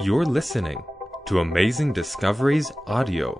You're listening to Amazing Discoveries Audio.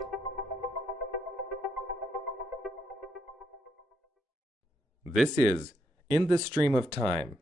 This is In the Stream of Time,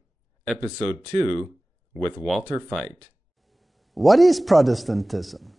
Episode 2, with Walter Veith. What is Protestantism?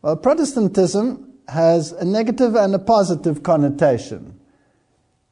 Well, Protestantism has a negative and a positive connotation.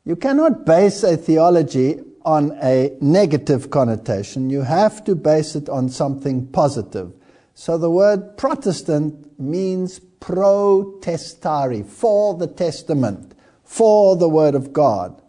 You cannot base a theology on a negative connotation. You have to base it on something positive. So the word Protestant means protestare, for the testament, for the word of God.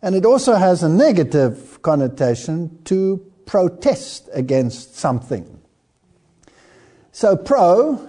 And it also has a negative connotation to protest against something. So pro,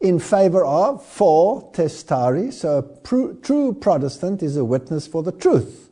in favor of, for testare. So a pr- true Protestant is a witness for the truth.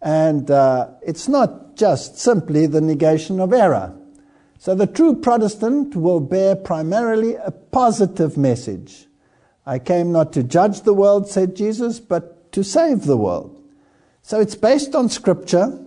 And uh, it's not just simply the negation of error. So the true Protestant will bear primarily a positive message. I came not to judge the world, said Jesus, but to save the world. So it's based on Scripture,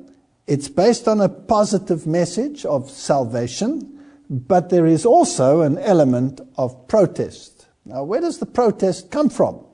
it's based on a positive message of salvation, but there is also an element of protest. Now, where does the protest come from?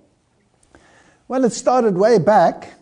Well, it started way back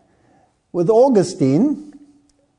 with Augustine.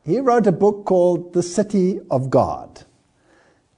He wrote a book called The City of God.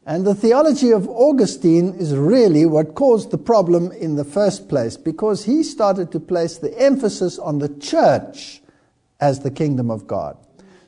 And the theology of Augustine is really what caused the problem in the first place because he started to place the emphasis on the church as the kingdom of God.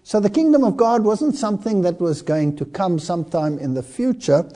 So the kingdom of God wasn't something that was going to come sometime in the future.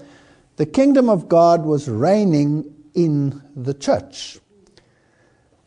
The kingdom of God was reigning in the church.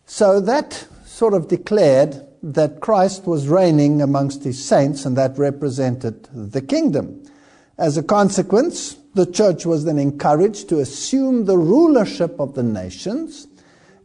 So that sort of declared that Christ was reigning amongst his saints and that represented the kingdom. As a consequence, the church was then encouraged to assume the rulership of the nations,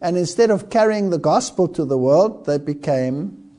and instead of carrying the gospel to the world, they became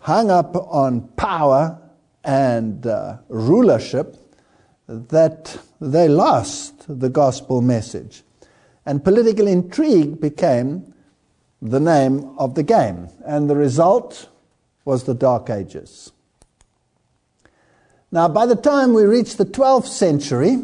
hung up on power and uh, rulership that they lost the gospel message. And political intrigue became the name of the game, and the result was the Dark Ages. Now, by the time we reach the 12th century,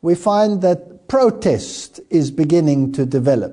we find that protest is beginning to develop.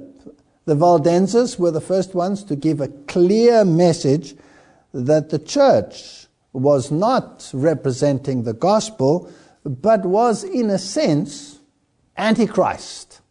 The Waldenses were the first ones to give a clear message that the church was not representing the gospel, but was, in a sense, Antichrist.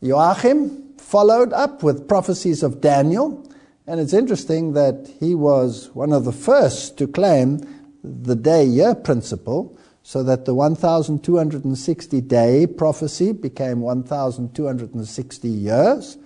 Joachim followed up with prophecies of Daniel, and it's interesting that he was one of the first to claim the day year principle so that the 1260 day prophecy became 1260 years.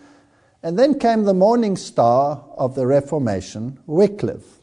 And then came the morning star of the Reformation, Wycliffe.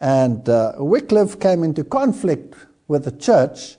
And uh, Wycliffe came into conflict with the church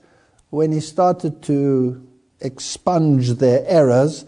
when he started to expunge their errors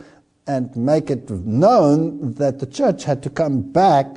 and make it known that the church had to come back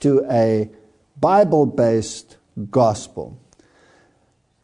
to a Bible based gospel.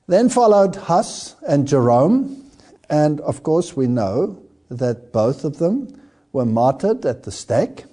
Then followed Huss and Jerome, and of course, we know that both of them were martyred at the stake.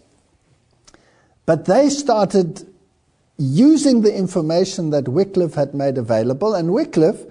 But they started using the information that Wycliffe had made available, and Wycliffe,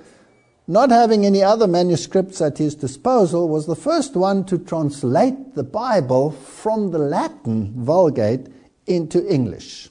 not having any other manuscripts at his disposal, was the first one to translate the Bible from the Latin Vulgate into English.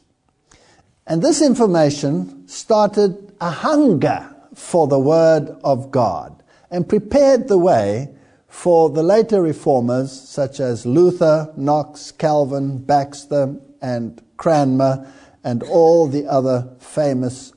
And this information started a hunger for the Word of God and prepared the way for the later reformers such as Luther, Knox, Calvin, Baxter, and Cranmer, and all the other famous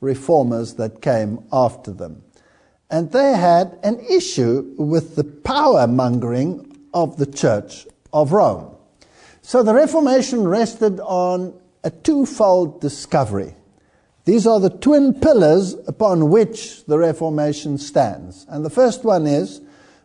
reformers that came after them. And they had an issue with the power mongering of the Church of Rome. So the Reformation rested on a twofold discovery. These are the twin pillars upon which the Reformation stands. And the first one is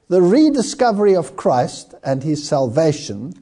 the rediscovery of Christ and his salvation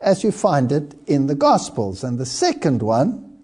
as you find it in the Gospels. And the second one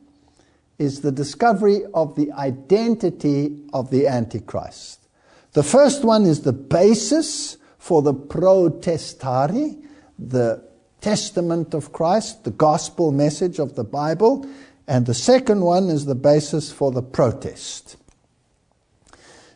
is the discovery of the identity of the Antichrist. The first one is the basis for the protestare, the testament of Christ, the gospel message of the Bible. And the second one is the basis for the protest.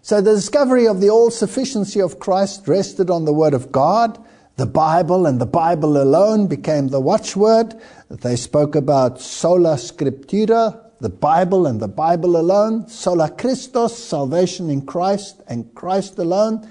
So the discovery of the all sufficiency of Christ rested on the Word of God. The Bible and the Bible alone became the watchword. They spoke about sola scriptura, the Bible and the Bible alone, sola Christus, salvation in Christ and Christ alone,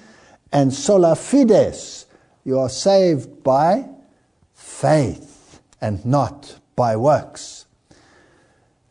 and sola fides, you are saved by faith and not by works.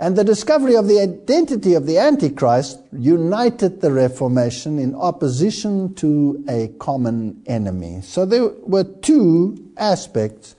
And the discovery of the identity of the Antichrist united the Reformation in opposition to a common enemy. So there were two aspects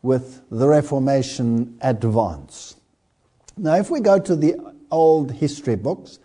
with the Reformation advance. Now, if we go to the old history books,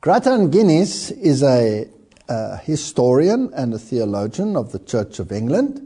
Grattan Guinness is a, a historian and a theologian of the Church of England,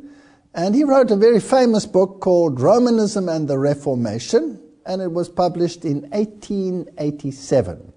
and he wrote a very famous book called Romanism and the Reformation and it was published in 1887.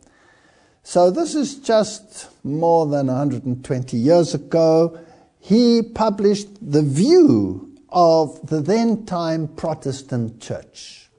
So this is just more than 120 years ago. He published the view of the then time Protestant church.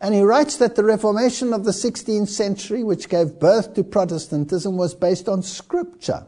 And he writes that the Reformation of the 16th century, which gave birth to Protestantism, was based on Scripture.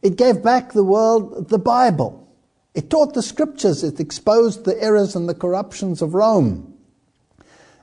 It gave back the world the Bible. It taught the Scriptures. It exposed the errors and the corruptions of Rome.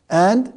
And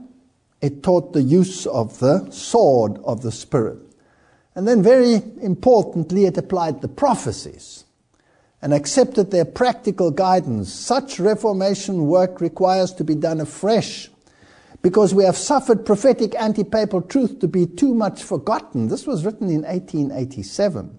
it taught the use of the sword of the Spirit. And then, very importantly, it applied the prophecies and accepted their practical guidance. Such reformation work requires to be done afresh because we have suffered prophetic anti papal truth to be too much forgotten. This was written in 1887.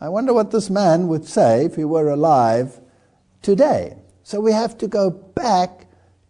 I wonder what this man would say if he were alive today. So we have to go back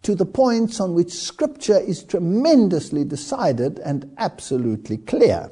to the points on which Scripture is tremendously decided and absolutely clear.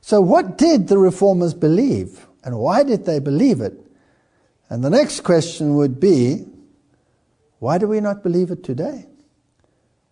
So, what did the reformers believe, and why did they believe it? And the next question would be why do we not believe it today?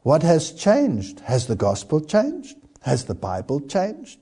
What has changed? Has the gospel changed? Has the Bible changed?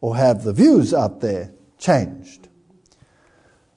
Or have the views out there changed?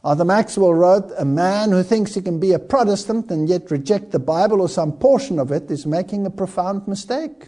Arthur Maxwell wrote, A man who thinks he can be a Protestant and yet reject the Bible or some portion of it is making a profound mistake.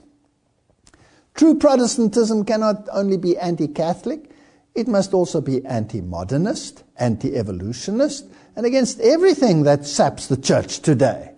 True Protestantism cannot only be anti Catholic, it must also be anti modernist, anti evolutionist, and against everything that saps the church today.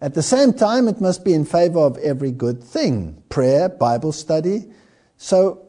At the same time, it must be in favor of every good thing prayer, Bible study. So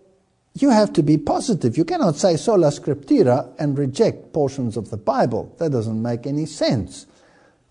you have to be positive. You cannot say sola scriptura and reject portions of the Bible. That doesn't make any sense.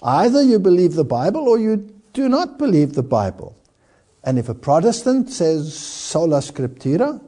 Either you believe the Bible or you do not believe the Bible. And if a Protestant says sola scriptura,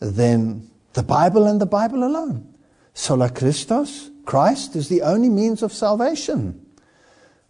then the Bible and the Bible alone. Sola Christus, Christ is the only means of salvation.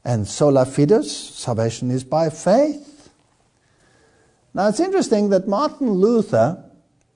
And sola fides, salvation is by faith. Now it's interesting that Martin Luther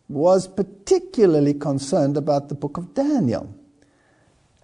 was particularly concerned about the book of Daniel.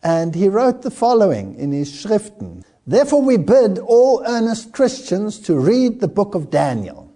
And he wrote the following in his Schriften. Therefore, we bid all earnest Christians to read the book of Daniel,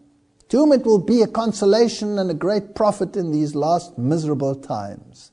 to whom it will be a consolation and a great profit in these last miserable times.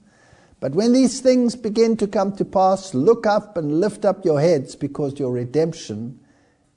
But when these things begin to come to pass, look up and lift up your heads, because your redemption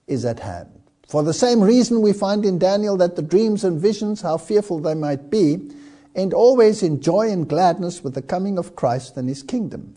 is at hand. For the same reason, we find in Daniel that the dreams and visions, how fearful they might be, and always in joy and gladness with the coming of Christ and his kingdom.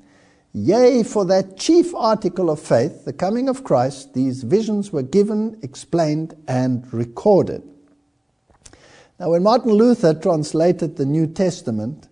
Yea, for that chief article of faith, the coming of Christ, these visions were given, explained, and recorded. Now, when Martin Luther translated the New Testament,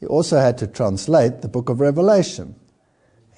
he also had to translate the book of Revelation.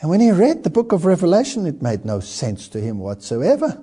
And when he read the book of Revelation, it made no sense to him whatsoever.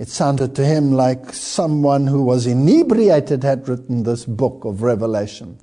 It sounded to him like someone who was inebriated had written this book of Revelation.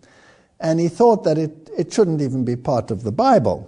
And he thought that it, it shouldn't even be part of the Bible.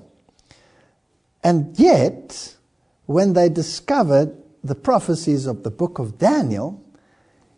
And yet, when they discovered the prophecies of the book of Daniel,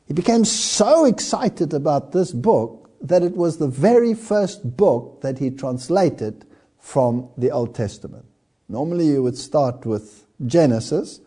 he became so excited about this book that it was the very first book that he translated from the Old Testament. Normally, you would start with Genesis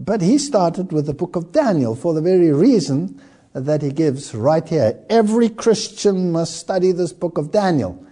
but he started with the book of Daniel for the very reason that he gives right here. Every Christian must study this book of Daniel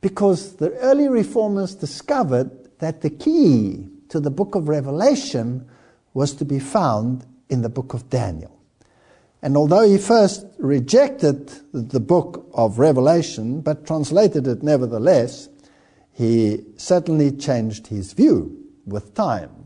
because the early reformers discovered that the key to the book of Revelation was to be found in the book of Daniel. And although he first rejected the book of Revelation, but translated it nevertheless, he certainly changed his view with time.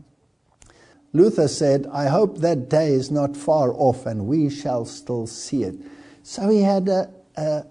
Luther said, I hope that day is not far off and we shall still see it. So he had an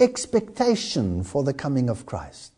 expectation for the coming of Christ.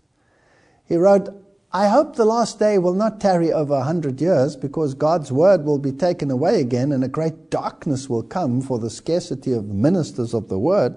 He wrote, I hope the last day will not tarry over a hundred years because God's word will be taken away again and a great darkness will come for the scarcity of ministers of the word.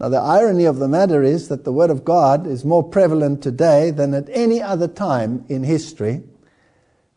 Now, the irony of the matter is that the word of God is more prevalent today than at any other time in history.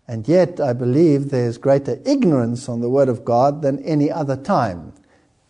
And yet, I believe there's greater ignorance on the word of God than any other time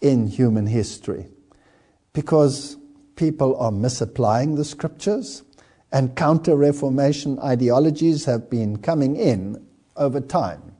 in human history because people are misapplying the scriptures and counter Reformation ideologies have been coming in over time.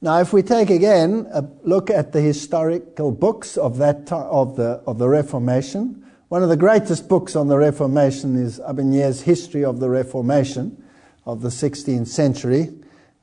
Now, if we take again a look at the historical books of that of the of the Reformation, one of the greatest books on the Reformation is Aubigné's History of the Reformation of the 16th century.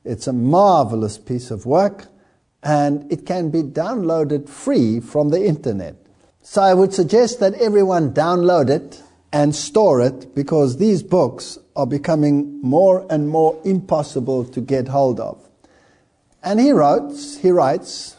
It's a marvelous piece of work, and it can be downloaded free from the internet. So I would suggest that everyone download it and store it because these books are becoming more and more impossible to get hold of. And he writes, he writes,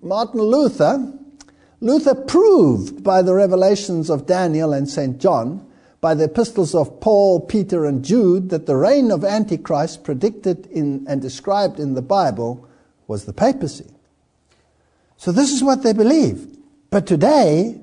Martin Luther, Luther proved by the revelations of Daniel and St. John, by the epistles of Paul, Peter, and Jude, that the reign of Antichrist predicted in and described in the Bible was the papacy. So this is what they believed. But today,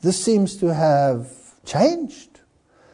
this seems to have changed.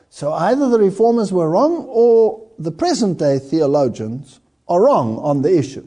So either the reformers were wrong or the present day theologians are wrong on the issue.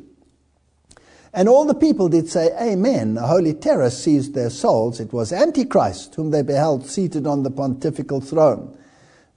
And all the people did say, Amen. A holy terror seized their souls. It was Antichrist, whom they beheld seated on the pontifical throne.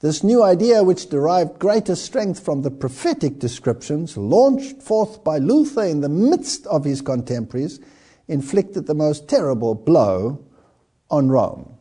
This new idea, which derived greater strength from the prophetic descriptions, launched forth by Luther in the midst of his contemporaries, inflicted the most terrible blow on Rome.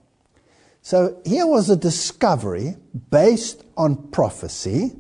So here was a discovery based on prophecy,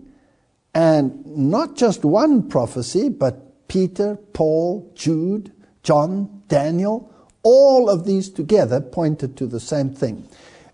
and not just one prophecy, but Peter, Paul, Jude, John, Daniel, all of these together pointed to the same thing.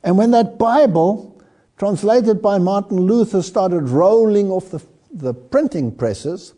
And when that Bible, translated by Martin Luther, started rolling off the, the printing presses,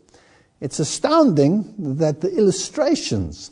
it's astounding that the illustrations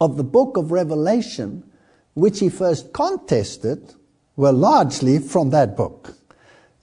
of the book of Revelation, which he first contested, were largely from that book.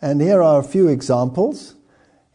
And here are a few examples.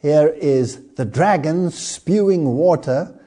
Here is the dragon spewing water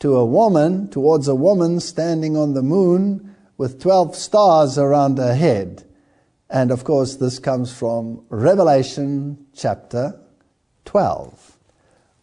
to a woman, towards a woman standing on the moon with 12 stars around her head. And of course, this comes from Revelation chapter 12,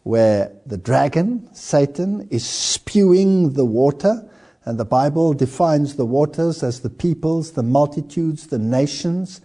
where the dragon, Satan, is spewing the water and the Bible defines the waters as the peoples, the multitudes, the nations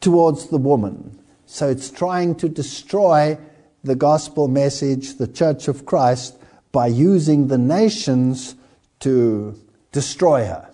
towards the woman. So it's trying to destroy the gospel message, the church of Christ, by using the nations to destroy her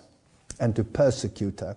and to persecute her.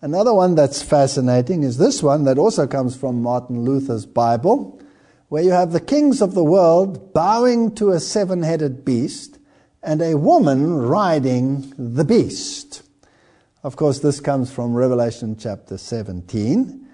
Another one that's fascinating is this one that also comes from Martin Luther's Bible, where you have the kings of the world bowing to a seven headed beast and a woman riding the beast. Of course, this comes from Revelation chapter 17.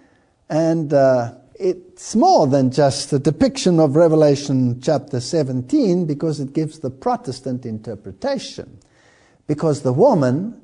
And uh, it's more than just a depiction of Revelation chapter 17 because it gives the Protestant interpretation. Because the woman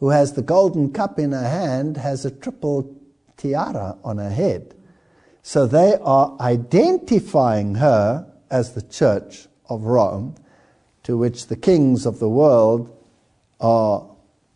who has the golden cup in her hand has a triple tiara on her head. So they are identifying her as the Church of Rome to which the kings of the world are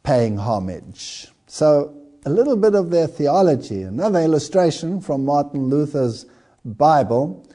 paying homage. So, a little bit of their theology. Another illustration from Martin Luther's Bible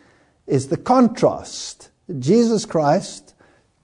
is the contrast. Jesus Christ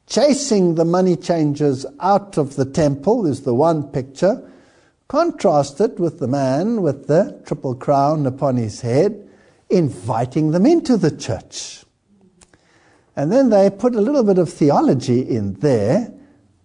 chasing the money changers out of the temple is the one picture, contrasted with the man with the triple crown upon his head, inviting them into the church. And then they put a little bit of theology in there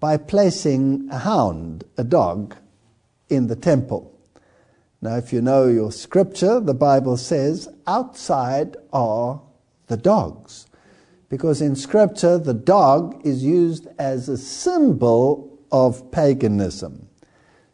by placing a hound, a dog, in the temple. Now, if you know your scripture, the Bible says, outside are the dogs. because in Scripture the dog is used as a symbol of paganism.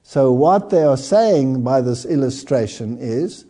So, what they are saying by this illustration is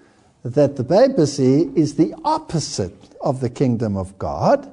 that the papacy is the opposite of the kingdom of God,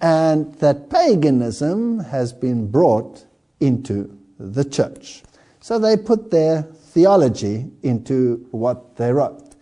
and that paganism has been brought into the church. So, they put their theology into what they wrote.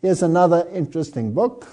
Here's another interesting book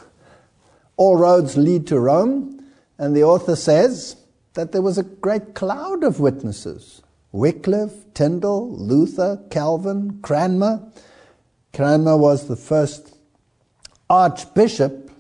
All Roads Lead to Rome, and the author says that there was a great cloud of witnesses Wycliffe, Tyndale, Luther, Calvin, Cranmer. Cranmer was the first archbishop,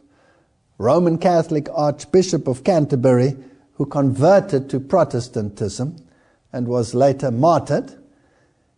Roman Catholic archbishop of Canterbury, who converted to Protestantism and was later martyred.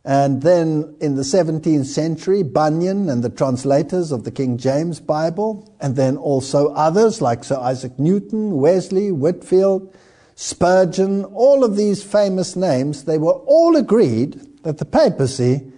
And then in the 17th century, Bunyan and the translators of the King James Bible, and then also others like Sir Isaac Newton, Wesley, Whitefield, Spurgeon, all of these famous names, they were all agreed that the papacy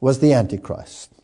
was the Antichrist.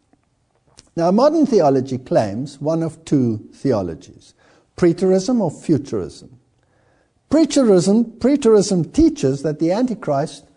Now, modern theology claims one of two theologies preterism or futurism. Preterism, preterism teaches that the Antichrist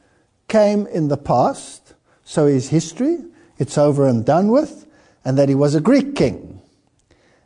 came in the past, so is history, it's over and done with, and that he was a Greek king.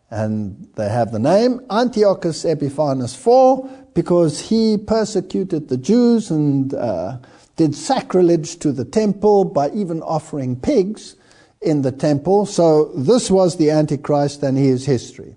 And they have the name Antiochus Epiphanes IV because he persecuted the Jews and uh, did sacrilege to the temple by even offering pigs in the temple. So this was the Antichrist and he is history.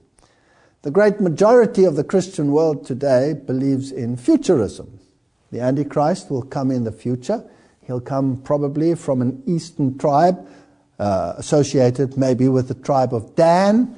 The great majority of the Christian world today believes in futurism. The Antichrist will come in the future. He'll come probably from an eastern tribe uh, associated maybe with the tribe of Dan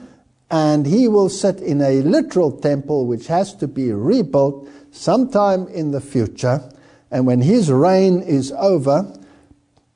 and he will sit in a literal temple which has to be rebuilt sometime in the future. And when his reign is over,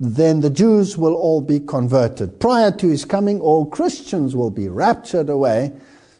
then the Jews will all be converted. Prior to his coming, all Christians will be raptured away.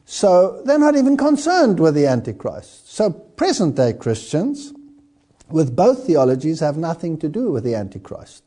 So they're not even concerned with the Antichrist. So present day Christians with both theologies have nothing to do with the Antichrist.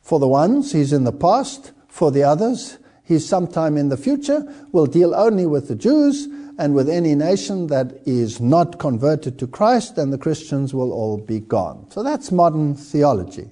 For the ones, he's in the past. For the others, He's sometime in the future will deal only with the Jews and with any nation that is not converted to Christ, and the Christians will all be gone. So that's modern theology.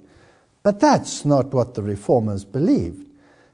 But that's not what the reformers believed.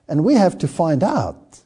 And we have to find out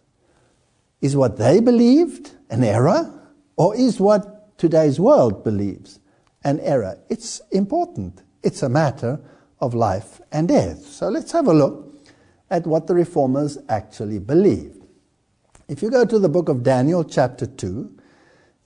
is what they believed an error, or is what today's world believes an error? It's important. It's a matter of life and death. So let's have a look at what the reformers actually believed. If you go to the book of Daniel, chapter 2,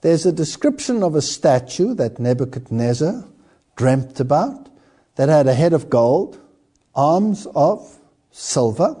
there's a description of a statue that Nebuchadnezzar dreamt about that had a head of gold, arms of silver,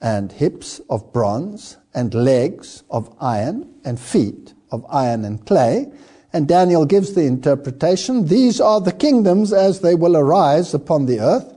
and hips of bronze, and legs of iron, and feet of iron and clay. And Daniel gives the interpretation These are the kingdoms as they will arise upon the earth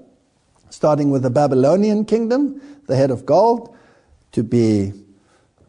starting with the Babylonian kingdom, the head of gold, to be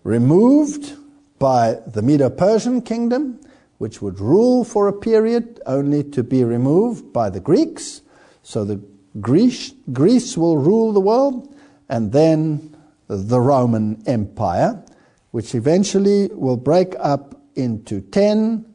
removed by the Medo Persian kingdom, which would rule for a period, only to be removed by the Greeks. So the Greece, Greece will rule the world, and then the Roman Empire, which eventually will break up into ten,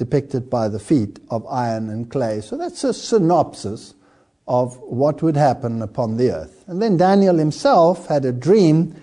depicted by the feet of iron and clay. So that's a synopsis of what would happen upon the earth. And then Daniel himself had a dream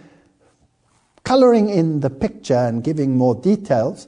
coloring in the picture and giving more details,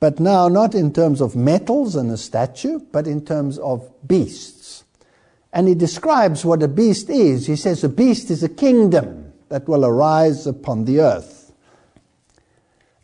but now not in terms of metals and a statue, but in terms of beasts. And he describes what a beast is. He says a beast is a kingdom that will arise upon the earth.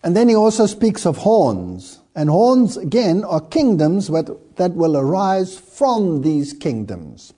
And then he also speaks of horns. And horns, again, are kingdoms that will arise from these kingdoms.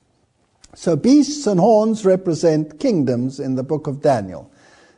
So beasts and horns represent kingdoms in the book of Daniel.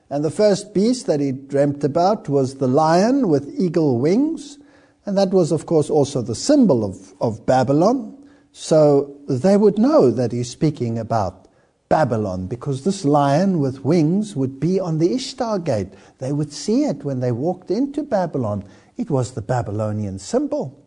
And the first beast that he dreamt about was the lion with eagle wings. And that was, of course, also the symbol of, of Babylon. So they would know that he's speaking about Babylon because this lion with wings would be on the Ishtar gate. They would see it when they walked into Babylon. It was the Babylonian symbol.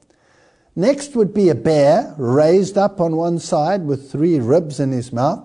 Next would be a bear raised up on one side with three ribs in his mouth.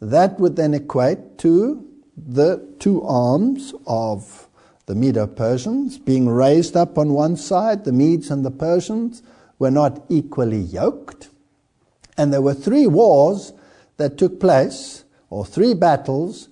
That would then equate to the two arms of the Medo Persians, being raised up on one side, the Medes and the Persians were not equally yoked. And there were three wars that took place, or three battles,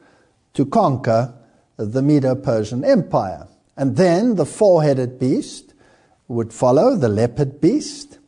to conquer the Medo Persian Empire. And then the four headed beast would follow, the leopard beast.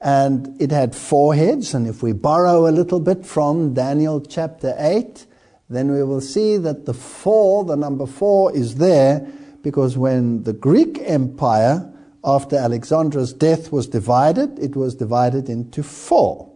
And it had four heads. And if we borrow a little bit from Daniel chapter 8, then we will see that the four, the number four, is there because when the Greek Empire, after Alexander's death, was divided, it was divided into four.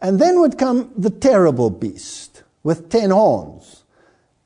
And then would come the terrible beast with ten horns.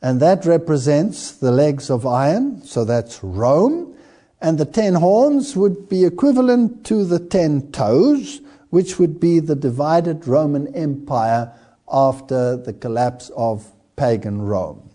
And that represents the legs of iron, so that's Rome. And the ten horns would be equivalent to the ten toes, which would be the divided Roman Empire after the collapse of pagan Rome.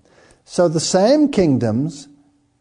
So the same kingdoms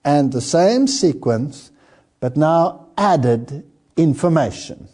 and the same sequence, but now added information.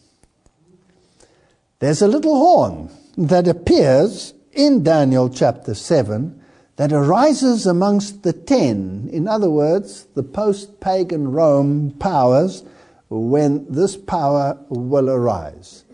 There's a little horn that appears in Daniel chapter 7 that arises amongst the ten. In other words, the post pagan Rome powers when this power will arise.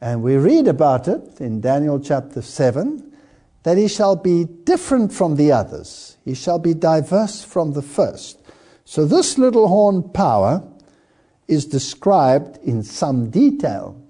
And we read about it in Daniel chapter 7 that he shall be different from the others, he shall be diverse from the first. So, this little horn power is described in some detail.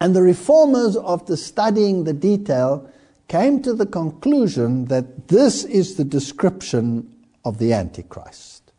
And the reformers, after studying the detail, came to the conclusion that this is the description of the Antichrist.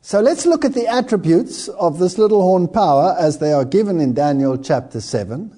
So let's look at the attributes of this little horn power as they are given in Daniel chapter 7.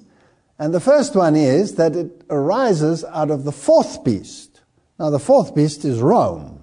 And the first one is that it arises out of the fourth beast. Now, the fourth beast is Rome.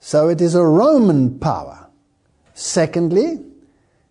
So it is a Roman power. Secondly,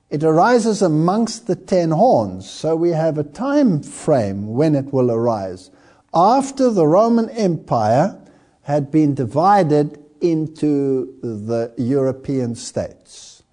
it arises amongst the ten horns. So we have a time frame when it will arise. After the Roman Empire had been divided into the European states.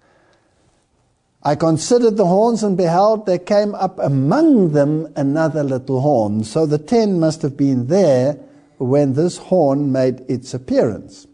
I considered the horns and beheld there came up among them another little horn. So the ten must have been there when this horn made its appearance.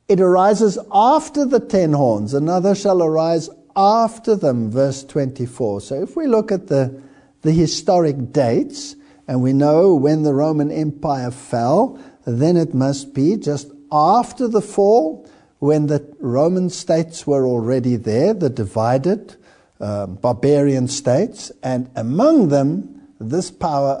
It arises after the ten horns, another shall arise after them, verse 24. So if we look at the, the historic dates, and we know when the Roman Empire fell, then it must be just after the fall, when the Roman states were already there, the divided uh, barbarian states, and among them this power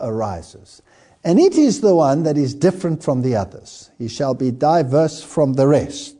arises. And it is the one that is different from the others. He shall be diverse from the rest.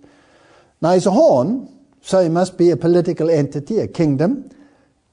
Now he's a horn, so he must be a political entity, a kingdom,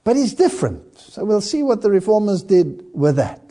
but he's different. So we'll see what the reformers did with that.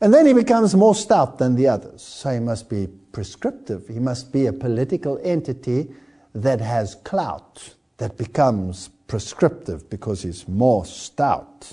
And then he becomes more stout than the others. So he must be prescriptive. He must be a political entity that has clout, that becomes prescriptive because he's more stout.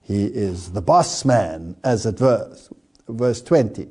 He is the boss man, as it were verse 20.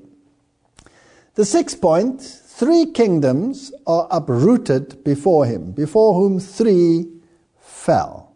The sixth point three kingdoms are uprooted before him, before whom three fell.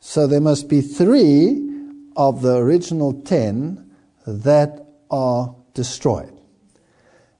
So there must be three of the original ten that are destroyed.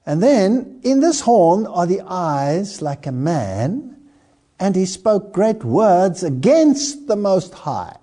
And then in this horn are the eyes like a man, and he spoke great words against the Most High.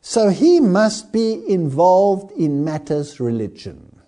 So he must be involved in matters religion.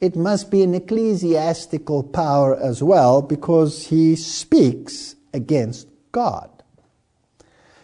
It must be an ecclesiastical power as well because he speaks against God.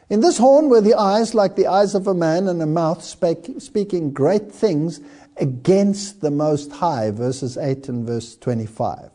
In this horn were the eyes like the eyes of a man and a mouth spake, speaking great things against the Most High, verses 8 and verse 25.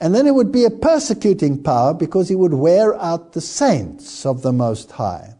And then it would be a persecuting power because he would wear out the saints of the Most High.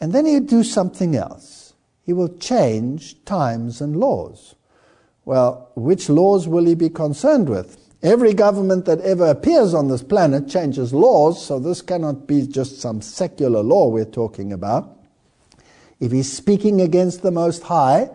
And then he'd do something else. He will change times and laws. Well, which laws will he be concerned with? Every government that ever appears on this planet changes laws, so this cannot be just some secular law we're talking about. If he's speaking against the Most High,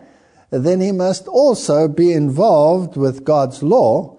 then he must also be involved with God's law.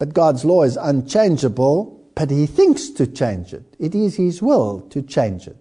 But God's law is unchangeable, but he thinks to change it. It is his will to change it.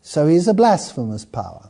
So he's a blasphemous power.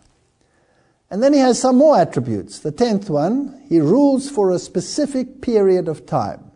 And then he has some more attributes. The tenth one, he rules for a specific period of time.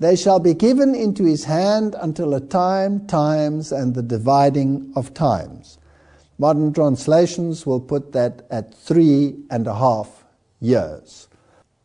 They shall be given into his hand until a time, times, and the dividing of times. Modern translations will put that at three and a half years.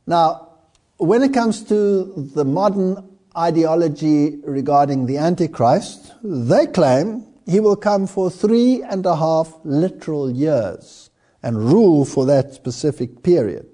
Now, when it comes to the modern ideology regarding the Antichrist, they claim he will come for three and a half literal years and rule for that specific period.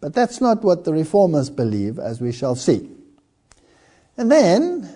But that's not what the reformers believe, as we shall see. And then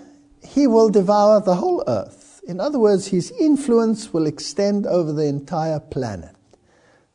he will devour the whole earth. In other words, his influence will extend over the entire planet.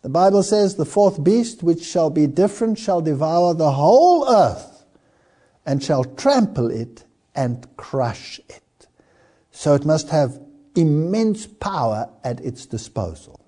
The Bible says, The fourth beast, which shall be different, shall devour the whole earth and shall trample it and crush it. So it must have immense power at its disposal.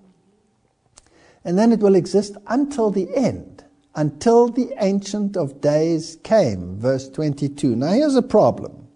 And then it will exist until the end, until the Ancient of Days came. Verse 22. Now here's a problem.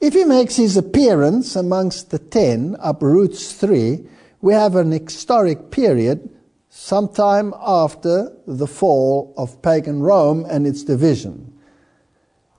If he makes his appearance amongst the ten, uproots three, we have an historic period sometime after the fall of pagan Rome and its division.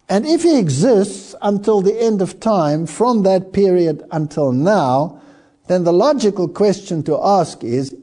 And if he exists until the end of time, from that period until now, then the logical question to ask is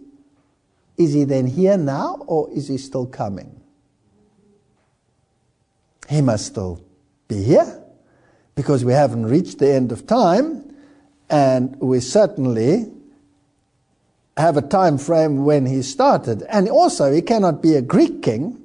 is he then here now or is he still coming? He must still be here because we haven't reached the end of time and we certainly have a time frame when he started. And also, he cannot be a Greek king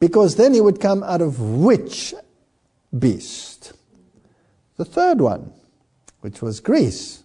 because then he would come out of which beast? The third one, which was Greece.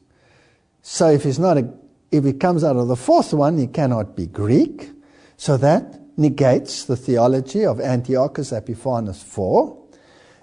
So if he's not a, if he comes out of the fourth one, he cannot be Greek. So that negates the theology of Antiochus Epiphanes IV.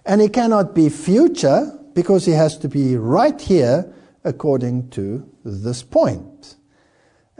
And he cannot be future because he has to be right here according to this point.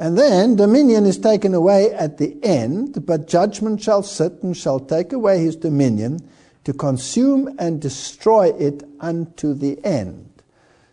And then dominion is taken away at the end, but judgment shall sit and shall take away his dominion to consume and destroy it unto the end.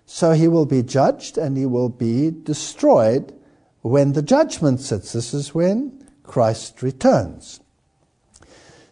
So he will be judged and he will be destroyed when the judgment sits. This is when Christ returns.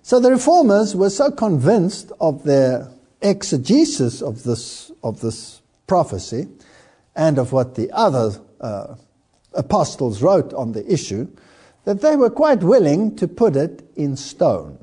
So the reformers were so convinced of their exegesis of this, of this prophecy and of what the other uh, apostles wrote on the issue that they were quite willing to put it in stone.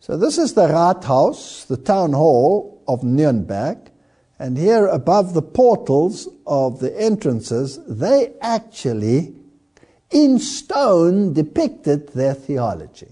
So this is the Rathaus, the town hall of Nuremberg, and here above the portals of the entrances, they actually, in stone, depicted their theology.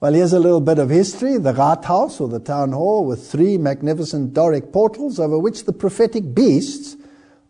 Well, here's a little bit of history. The Rathaus, or the town hall, with three magnificent Doric portals over which the prophetic beasts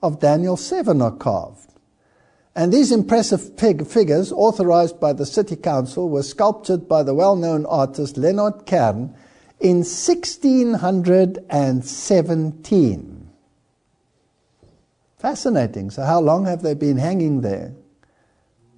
of Daniel 7 are carved. And these impressive fig- figures, authorized by the city council, were sculptured by the well known artist Leonard Kern in 1617. Fascinating. So, how long have they been hanging there?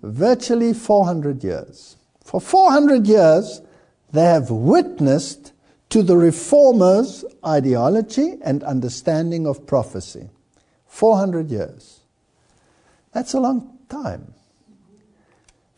Virtually 400 years. For 400 years, they have witnessed to the reformers' ideology and understanding of prophecy. 400 years. That's a long time.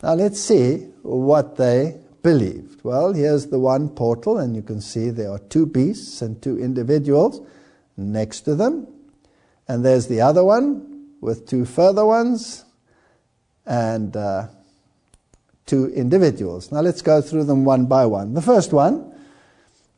Now let's see what they believed. Well, here's the one portal, and you can see there are two beasts and two individuals next to them. And there's the other one with two further ones and uh, two individuals. Now let's go through them one by one. The first one,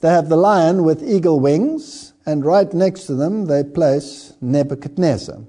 they have the lion with eagle wings, and right next to them they place Nebuchadnezzar.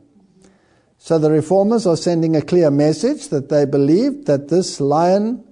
So the reformers are sending a clear message that they believed that this lion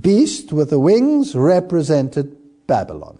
beast with the wings represented Babylon.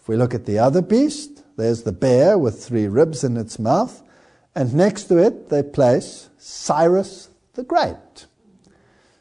If we look at the other beast, there's the bear with three ribs in its mouth, and next to it they place Cyrus the Great.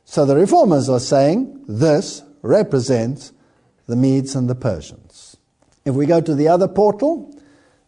So the reformers are saying this represents the Medes and the Persians. If we go to the other portal,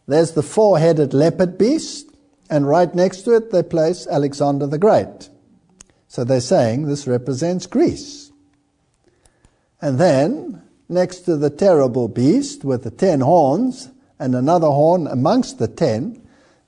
there's the four headed leopard beast and right next to it they place Alexander the Great. So they're saying this represents Greece. And then, next to the terrible beast with the ten horns and another horn amongst the ten,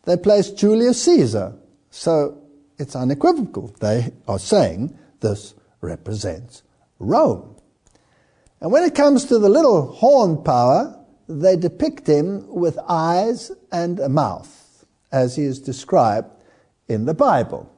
they place Julius Caesar. So it's unequivocal. They are saying this represents Rome. And when it comes to the little horn power, they depict him with eyes and a mouth, as he is described in the Bible.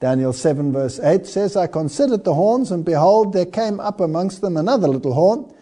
Daniel 7, verse 8 says, I considered the horns, and behold, there came up amongst them another little horn,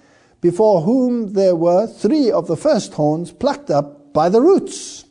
before whom there were three of the first horns plucked up by the roots.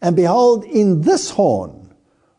And behold, in this horn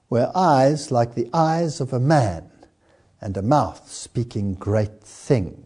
were eyes like the eyes of a man, and a mouth speaking great things.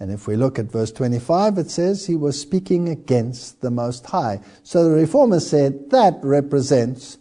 And if we look at verse 25, it says he was speaking against the Most High. So the Reformers said that represents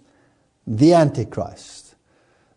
the Antichrist.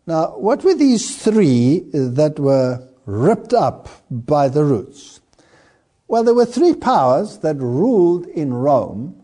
Now, what were these three that were ripped up by the roots? Well, there were three powers that ruled in Rome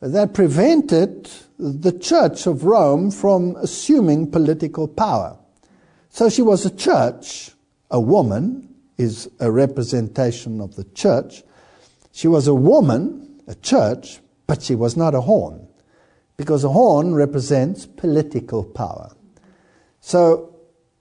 that prevented the Church of Rome from assuming political power. So she was a church, a woman is a representation of the church. She was a woman, a church, but she was not a horn because a horn represents political power. So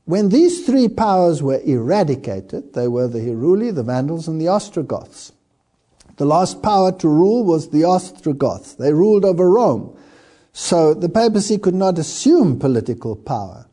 when these three powers were eradicated, they were the Heruli, the Vandals, and the Ostrogoths. The last power to rule was the Ostrogoths. They ruled over Rome. So the papacy could not assume political power.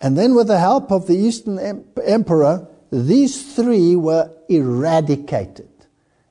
And then, with the help of the Eastern em- Emperor, these three were eradicated.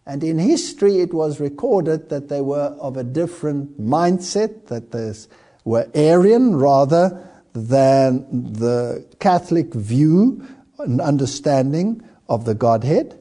And in history, it was recorded that they were of a different mindset, that they were Arian rather than the Catholic view and understanding of the Godhead.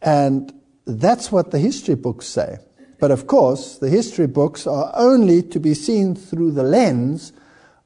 And that's what the history books say. But of course, the history books are only to be seen through the lens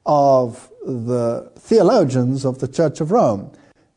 of the theologians of the Church of Rome,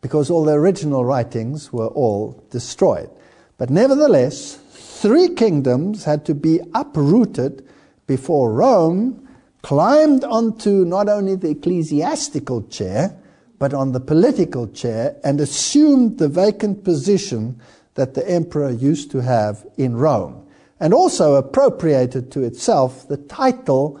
because all the original writings were all destroyed. But nevertheless, three kingdoms had to be uprooted before Rome climbed onto not only the ecclesiastical chair, but on the political chair and assumed the vacant position that the emperor used to have in Rome, and also appropriated to itself the title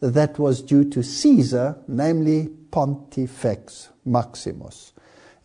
that was due to Caesar, namely Pontifex Maximus.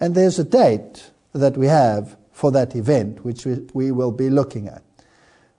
And there's a date that we have for that event, which we, we will be looking at.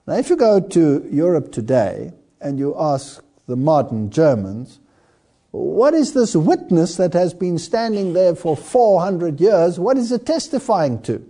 Now, if you go to Europe today and you ask the modern Germans, what is this witness that has been standing there for 400 years? What is it testifying to?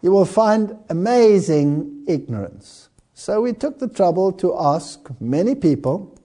You will find amazing ignorance. So we took the trouble to ask many people,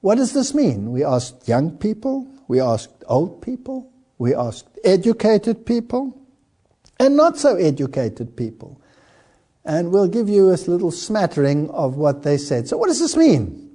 what does this mean? We asked young people, we asked old people, we asked educated people, and not so educated people. And we'll give you a little smattering of what they said. So, what does this mean?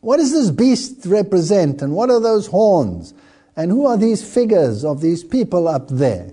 What does this beast represent? And what are those horns? And who are these figures of these people up there?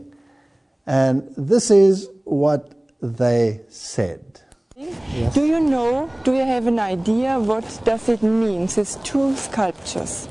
And this is what they said. Yes. Do you know, do you have an idea what does it mean, these two sculptures?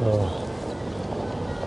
Oh.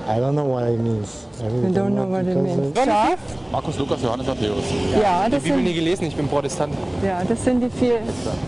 I don't know what it means. I really don't know what it means. Schaf? Markus, Lukas, Johannes, Matthäus. Ja, ja das die Bibel nie gelesen, ich bin Protestant. Ja, das sind die vier.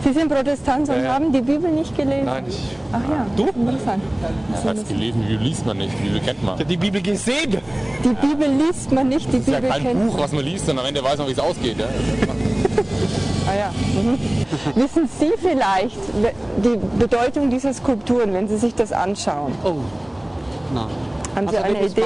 Sie sind Protestant und ja, ja. haben die Bibel nicht gelesen? Nein, ich. Ach ja, du? Interessant. Was heißt gelesen? Die Bibel liest man nicht, die Bibel kennt man. Ich habe die Bibel gesehen. Die Bibel liest man nicht, die das ist Bibel ja kein kennt Buch, was man liest und am Ende weiß man, wie es ausgeht. Ja? ah ja. Mhm. Wissen Sie vielleicht die Bedeutung dieser Skulpturen, wenn Sie sich das anschauen? Oh, nein. Haben Sie eine Idee?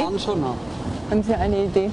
Haben Sie eine Idee?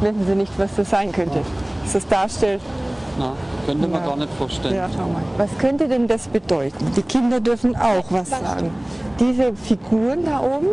Wissen Sie nicht, was das sein könnte? Ja. Was das darstellt? Na, könnte man ja. gar nicht vorstellen. Ja. Was könnte denn das bedeuten? Die Kinder dürfen auch was sagen. Diese Figuren da oben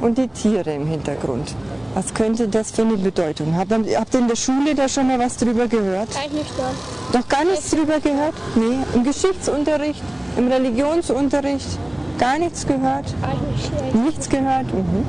und die Tiere im Hintergrund. Was könnte das für eine Bedeutung haben? Habt ihr in der Schule da schon mal was drüber gehört? Eigentlich nicht. Noch gar nichts drüber gehört? Nee, im Geschichtsunterricht, im Religionsunterricht? Gar nichts gehört? Nicht. Nichts gehört? Mhm.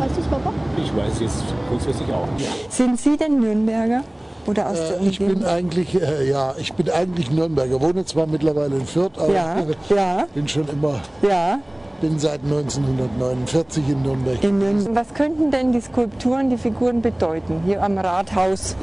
Weißt du es, Papa? Ich weiß jetzt grundsätzlich auch. Sind Sie denn Nürnberger? Oder aus äh, ich bin eigentlich, äh, ja, ich bin eigentlich Nürnberger. Wohne zwar mittlerweile in Fürth, aber ja, ich ja. bin schon immer, ja. bin seit 1949 in Nürnberg. in Nürnberg. Was könnten denn die Skulpturen, die Figuren bedeuten, hier am Rathaus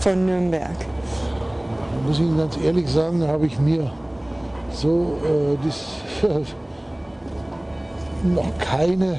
von Nürnberg? Muss ich Ihnen ganz ehrlich sagen, habe ich mir so äh, dies, noch keine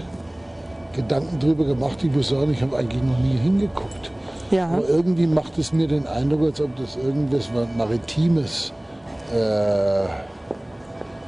Gedanken darüber gemacht. Ich muss sagen, ich habe eigentlich noch nie hingeguckt. Ja. Aber irgendwie macht es mir den Eindruck, als ob das irgendwas Maritimes äh,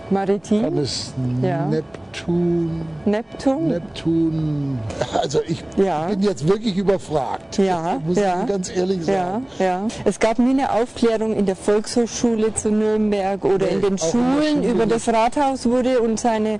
Maritim, kann es Ja. Neptun, Neptun. Neptun. Also ich Ja. bin jetzt wirklich überfragt. Ja, muss ja. ich ganz ehrlich Ja, sagen. ja. Es gab nie eine Aufklärung in der Volkshochschule zu Nürnberg oder in den auch in der Schulen Schule über das Rathaus wurde und seine,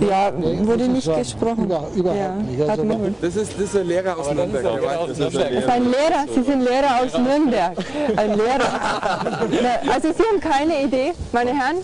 ja, nee, wurde nicht sagen, gesprochen. über- überhaupt ja, nicht. Also. Das ist, das ist ein Lehrer aus Nürnberg. das ist ein Das ist ein Lehrer, Sie sind Lehrer aus Nürnberg. Ein Lehrer. Also Sie haben keine Idee, meine Herren?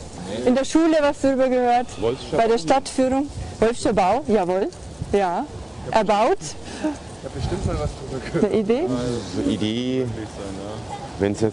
In der Schule was darüber gehört? Wolfscher Bei der Stadtführung? Wolfscher Bau, jawohl. Ja. Erbaut? bestimmt mal was drüber Eine Idee? Also Idee, wenn es ein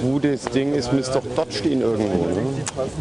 gutes Ding ist, müsste doch dort stehen irgendwo. Ne?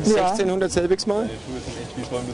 Ja. 1600 selbiges Mal?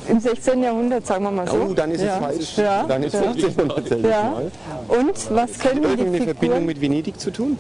Im 16. Jahrhundert, sagen wir mal so. Oh, dann ist ja. es falsch. Ja. Dann ist ja. 1500 selbiges Ja. Mal. Und was können die Irgendeine Verbindung mit Venedig zu tun?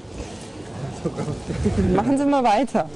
Machen Sie mal weiter.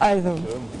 Also,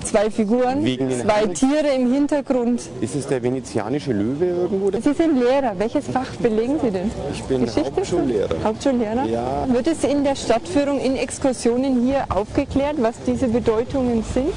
zwei Figuren, zwei? Tiere im Hintergrund. Ist es der venezianische Löwe irgendwo? Sie sind Lehrer. Welches Fach belegen Sie denn? Ich bin Geschichte? Hauptschullehrer. Hauptschullehrer? Ja. Wird es in der Stadtführung, in Exkursionen hier aufgeklärt, was diese Bedeutungen sind?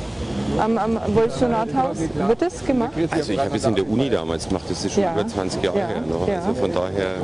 Am, am Wolfschen Rathaus? Wird das gemacht? Also ich habe es in der Uni damals gemacht, das ist schon Ja. über 20 Jahre Ja. her. Ne? Ja. Also von daher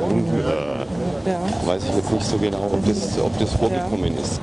Ja. weiß ich jetzt nicht so genau, ob das, ob das vorgekommen ist.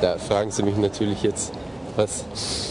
Da fragen Sie mich natürlich jetzt, was?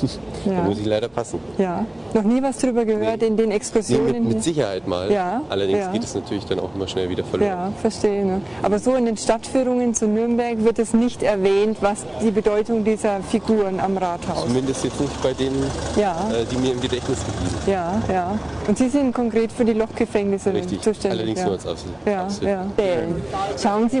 Ja. da muss ich leider passen. ja. Noch nie was darüber gehört in den Nee, Exkursionen? mit, mit hier? Sicherheit mal. Ja, Allerdings ja. geht es natürlich dann auch immer schnell wieder verloren. Ja, verstehe. Ne? Aber so in den Stadtführungen zu Nürnberg wird es nicht erwähnt, was die Bedeutung dieser Figuren am Rathaus. Zumindest jetzt nicht bei denen, Ja, äh, die mir im Gedächtnis geblieben sind. ja, ja. Und Sie sind konkret für die Lochgefängnisse Richtig, zuständig. allerdings ja. nur als Aushilfe. Ja, ja. Stellen. Schauen Sie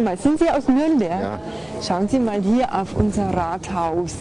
mal, sind Sie aus Nürnberg? Schauen Sie mal hier auf unser Rathaus.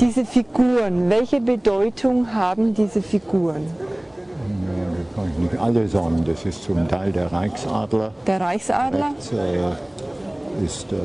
Diese Figuren, welche Bedeutung haben diese Figuren? Das kann ich nicht alle sagen. Das ist zum Teil der Reichsadler. Der Reichsadler? Rechts äh, ist äh, äh,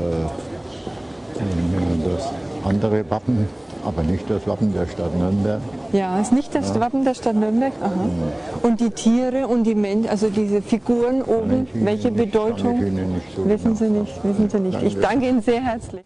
das andere Wappen, aber nicht das Wappen der Stadt Nürnberg. Ja, ist nicht das Wappen der Stadt Nürnberg. Aha. Und die Tiere und die Menschen, also diese Figuren oben, welche Bedeutung? kann ich Ihnen nicht so wissen genau Sie nicht, wissen Sie nicht. Ich danke Ihnen sehr herzlich.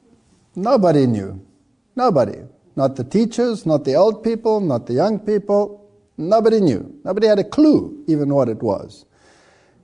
Nobody knew. Nobody. Not the teachers, not the old people, not the young people. Nobody knew. Nobody had a clue even what it was.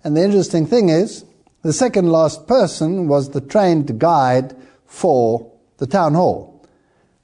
And the interesting thing is, the second last person was the trained guide for the town hall.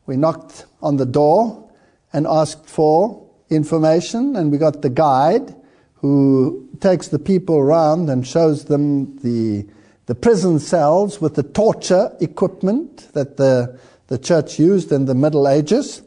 We knocked on the door and asked for information, and we got the guide who takes the people around and shows them the, the prison cells with the torture equipment that the, the church used in the Middle Ages.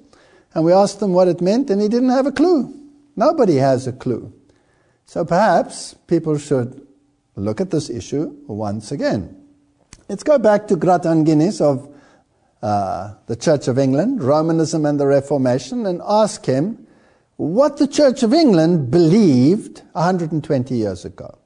And we asked him what it meant, and he didn't have a clue. Nobody has a clue. So perhaps people should look at this issue once again. Let's go back to Grattan Guinness of uh, the Church of England, Romanism and the Reformation, and ask him what the Church of England believed 120 years ago.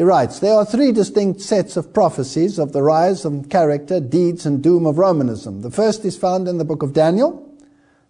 He writes, There are three distinct sets of prophecies of the rise and character, deeds, and doom of Romanism. The first is found in the book of Daniel,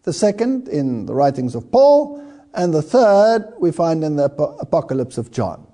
the second in the writings of Paul, and the third we find in the Ap- Apocalypse of John.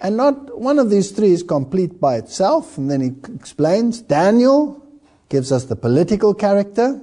And not one of these three is complete by itself. And then he explains Daniel gives us the political character,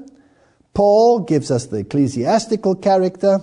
Paul gives us the ecclesiastical character,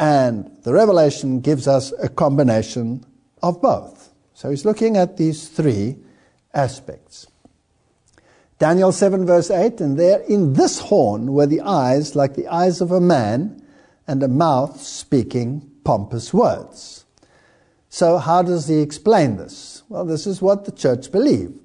and the Revelation gives us a combination of both. So he's looking at these three aspects. Daniel 7, verse 8, and there in this horn were the eyes like the eyes of a man, and a mouth speaking pompous words. So, how does he explain this? Well, this is what the church believed.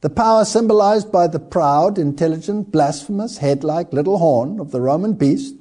The power symbolized by the proud, intelligent, blasphemous, head like little horn of the Roman beast,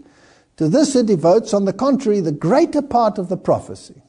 to this it devotes, on the contrary, the greater part of the prophecy.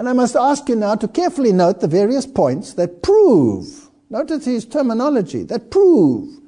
And I must ask you now to carefully note the various points that prove, notice his terminology, that prove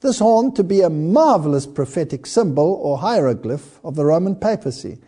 this horn to be a marvelous prophetic symbol or hieroglyph of the Roman papacy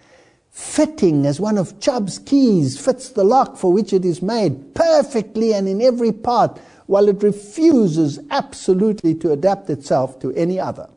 fitting as one of Chubb's keys fits the lock for which it is made perfectly and in every part, while it refuses absolutely to adapt itself to any other.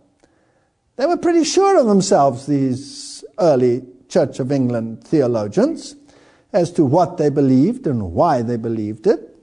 They were pretty sure of themselves, these early Church of England theologians, as to what they believed and why they believed it.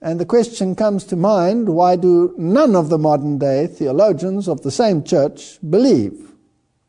And the question comes to mind why do none of the modern day theologians of the same church believe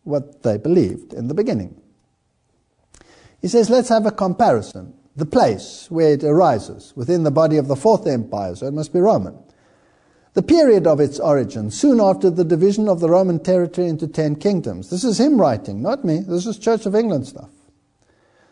what they believed in the beginning? He says, let's have a comparison. The place where it arises within the body of the Fourth Empire, so it must be Roman. The period of its origin, soon after the division of the Roman territory into ten kingdoms. This is him writing, not me. This is Church of England stuff.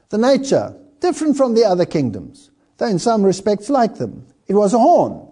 The nature, different from the other kingdoms, though in some respects like them. It was a horn,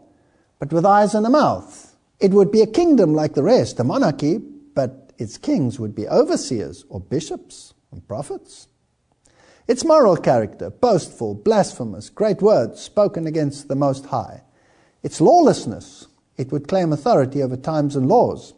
but with eyes and a mouth. It would be a kingdom like the rest, a monarchy, but its kings would be overseers or bishops and prophets. Its moral character, boastful, blasphemous, great words spoken against the Most High. Its lawlessness, it would claim authority over times and laws.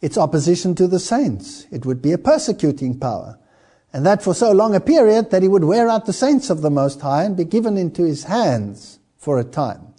Its opposition to the saints, it would be a persecuting power, and that for so long a period that he would wear out the saints of the Most High and be given into his hands for a time.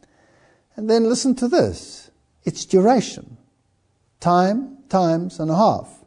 And then listen to this its duration time, times and a half,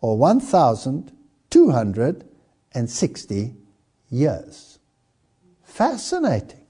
or 1,260 years. Fascinating.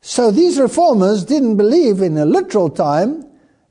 So these reformers didn't believe in a literal time,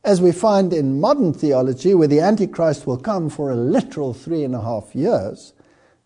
as we find in modern theology, where the Antichrist will come for a literal three and a half years.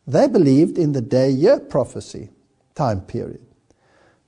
They believed in the day year prophecy time period.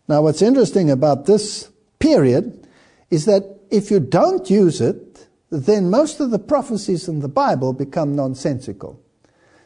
Now, what's interesting about this period is that if you don't use it, then most of the prophecies in the Bible become nonsensical.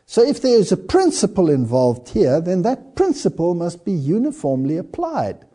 So, if there is a principle involved here, then that principle must be uniformly applied.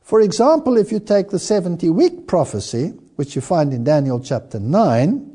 For example, if you take the 70 week prophecy, which you find in Daniel chapter 9,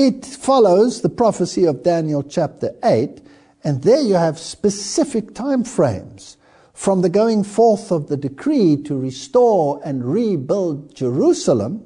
it follows the prophecy of Daniel chapter 8, and there you have specific time frames from the going forth of the decree to restore and rebuild Jerusalem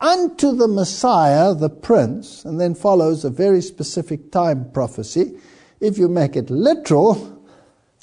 unto the Messiah, the Prince, and then follows a very specific time prophecy. If you make it literal,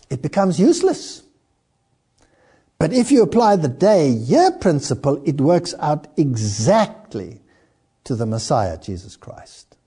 it becomes useless. But if you apply the day year principle, it works out exactly to the Messiah, Jesus Christ.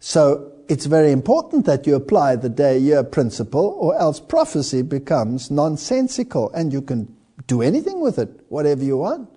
So it's very important that you apply the day year principle, or else prophecy becomes nonsensical and you can do anything with it, whatever you want.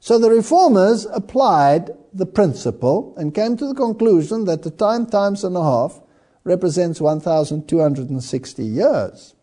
So the reformers applied the principle and came to the conclusion that the time times and a half represents 1,260 years.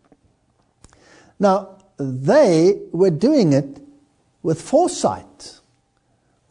Now, they were doing it with foresight.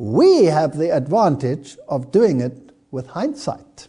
We have the advantage of doing it with hindsight.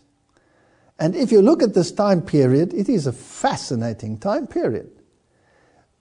And if you look at this time period, it is a fascinating time period.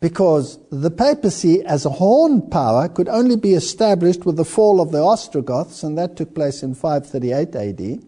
Because the papacy as a horn power could only be established with the fall of the Ostrogoths, and that took place in 538 AD.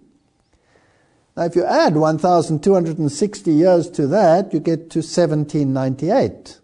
Now, if you add 1,260 years to that, you get to 1798.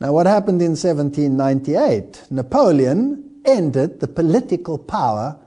Now, what happened in 1798? Napoleon ended the political power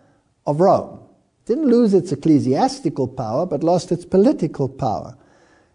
of Rome. Didn't lose its ecclesiastical power, but lost its political power.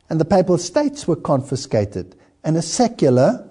And the papal states were confiscated, and a secular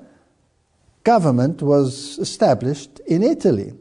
government was established in Italy.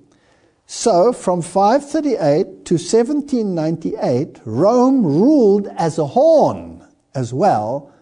So, from 538 to 1798, Rome ruled as a horn as well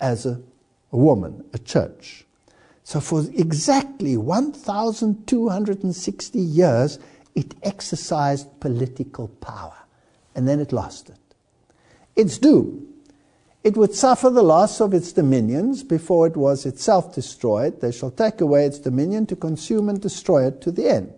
as a, a woman, a church. So, for exactly 1,260 years, it exercised political power. And then it lost it. Its doom. It would suffer the loss of its dominions before it was itself destroyed. They shall take away its dominion to consume and destroy it to the end.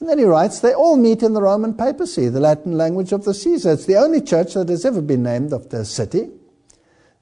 And then he writes, they all meet in the Roman papacy, the Latin language of the Caesar. It's the only church that has ever been named after a city.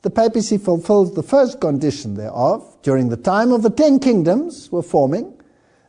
The papacy fulfills the first condition thereof. During the time of the ten kingdoms were forming,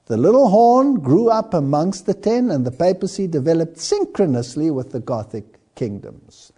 the little horn grew up amongst the ten, and the papacy developed synchronously with the Gothic kingdoms.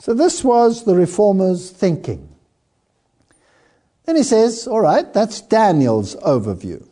So this was the reformers' thinking. Then he says, all right, that's Daniel's overview.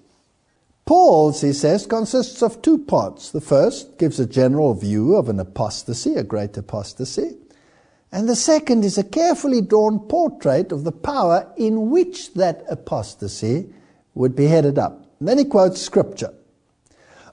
Paul's, he says, consists of two parts. The first gives a general view of an apostasy, a great apostasy. And the second is a carefully drawn portrait of the power in which that apostasy would be headed up. And then he quotes scripture.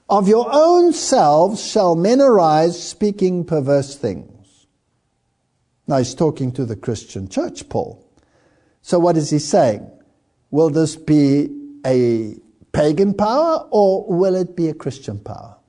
Of your own selves shall men arise speaking perverse things. Now he's talking to the Christian church, Paul. So what is he saying? Will this be a pagan power or will it be a Christian power?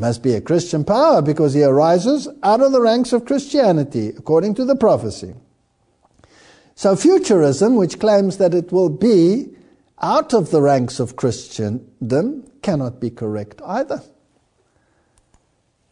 Must be a Christian power because he arises out of the ranks of Christianity, according to the prophecy. So, futurism, which claims that it will be out of the ranks of Christendom, cannot be correct either.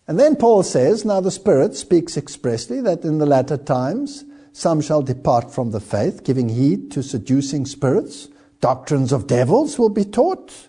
And then Paul says, Now the Spirit speaks expressly that in the latter times some shall depart from the faith, giving heed to seducing spirits. Doctrines of devils will be taught,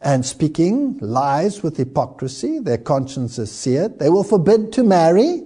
and speaking lies with hypocrisy. Their consciences seared. They will forbid to marry,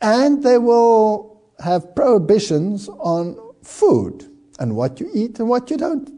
and they will have prohibitions on food and what you eat and what you don't,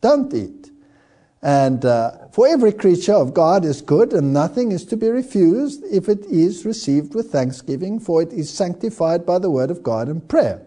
don't eat. And uh, for every creature of God is good, and nothing is to be refused if it is received with thanksgiving, for it is sanctified by the word of God and prayer.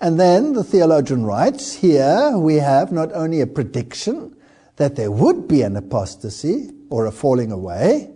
And then the theologian writes here we have not only a prediction that there would be an apostasy or a falling away,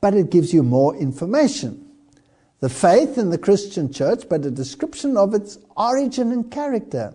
but it gives you more information. The faith in the Christian church, but a description of its origin and character.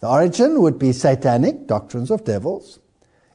The origin would be satanic, doctrines of devils.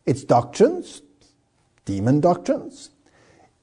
Its doctrines, demon doctrines.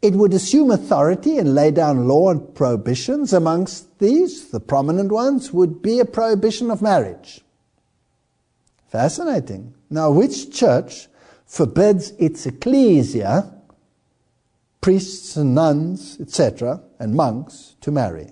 It would assume authority and lay down law and prohibitions. Amongst these, the prominent ones would be a prohibition of marriage. Fascinating. Now, which church forbids its ecclesia, priests and nuns, etc., and monks, to marry?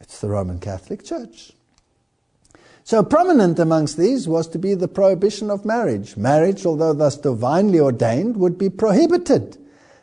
It's the Roman Catholic Church. So prominent amongst these was to be the prohibition of marriage. Marriage, although thus divinely ordained, would be prohibited.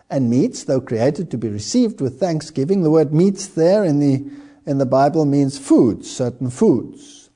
And meats, though created to be received with thanksgiving, the word meats there in the, in the Bible means foods, certain foods,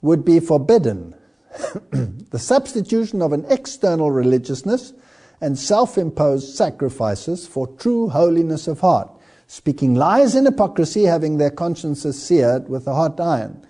would be forbidden. the substitution of an external religiousness and self imposed sacrifices for true holiness of heart, speaking lies in hypocrisy, having their consciences seared with a hot iron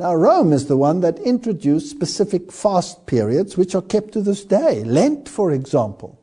now, Rome is the one that introduced specific fast periods which are kept to this day. Lent, for example.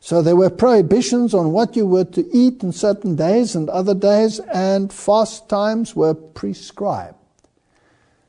So there were prohibitions on what you were to eat in certain days and other days, and fast times were prescribed.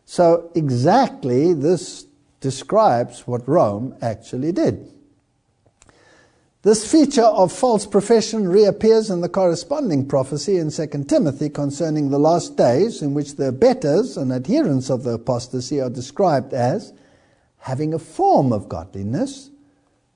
So exactly this describes what Rome actually did. This feature of false profession reappears in the corresponding prophecy in 2 Timothy concerning the last days, in which the betters and adherents of the apostasy are described as having a form of godliness,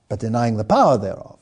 but denying the power thereof.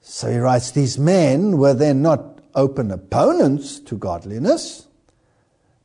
So he writes, These men were then not open opponents to godliness,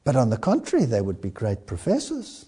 but on the contrary, they would be great professors.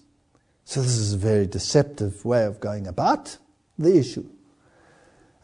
So this is a very deceptive way of going about the issue.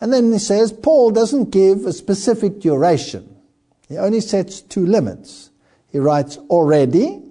And then he says Paul doesn't give a specific duration, he only sets two limits. He writes, already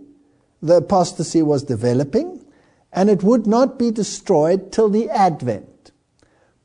the apostasy was developing, and it would not be destroyed till the advent.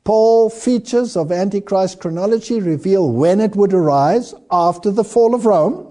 Paul features of Antichrist chronology reveal when it would arise after the fall of Rome,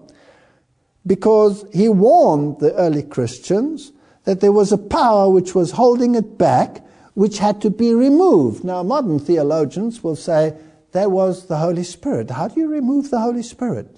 because he warned the early Christians that there was a power which was holding it back which had to be removed. Now, modern theologians will say that was the Holy Spirit. How do you remove the Holy Spirit?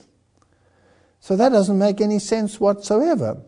So that doesn't make any sense whatsoever.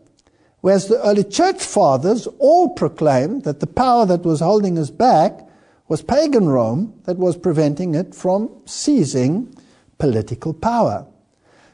Whereas the early church fathers all proclaimed that the power that was holding us back was pagan Rome that was preventing it from seizing political power.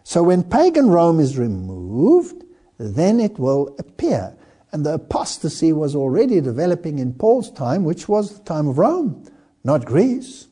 So when pagan Rome is removed, then it will appear. And the apostasy was already developing in Paul's time, which was the time of Rome, not Greece.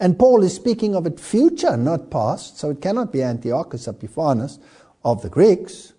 And Paul is speaking of it future, not past, so it cannot be Antiochus Epiphanes of the Greeks.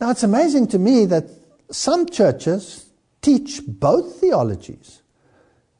Now it's amazing to me that some churches teach both theologies.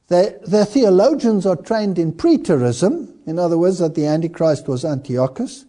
Their, their theologians are trained in preterism, in other words, that the Antichrist was Antiochus,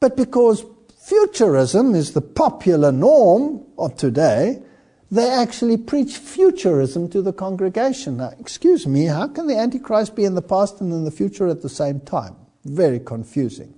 but because futurism is the popular norm of today, they actually preach futurism to the congregation. Now, excuse me, how can the Antichrist be in the past and in the future at the same time? Very confusing.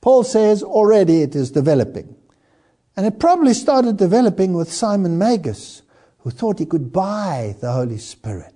Paul says already it is developing. And it probably started developing with Simon Magus, who thought he could buy the Holy Spirit.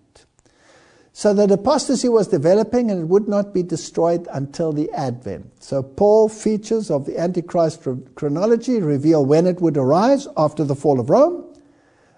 So that apostasy was developing and it would not be destroyed until the advent. So Paul features of the Antichrist chronology reveal when it would arise after the fall of Rome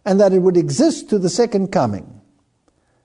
and that it would exist to the second coming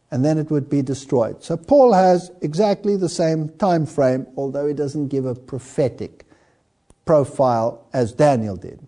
and then it would be destroyed. So Paul has exactly the same time frame although he doesn't give a prophetic profile as Daniel did.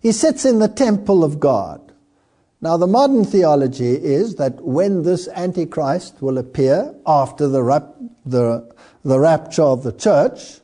He sits in the temple of God. Now, the modern theology is that when this Antichrist will appear after the, rap- the, the rapture of the church,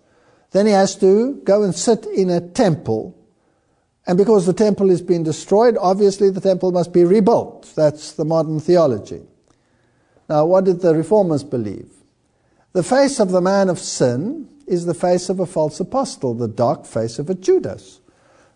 then he has to go and sit in a temple. And because the temple has been destroyed, obviously the temple must be rebuilt. That's the modern theology. Now, what did the reformers believe? The face of the man of sin is the face of a false apostle, the dark face of a Judas,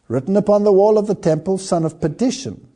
written upon the wall of the temple, son of perdition.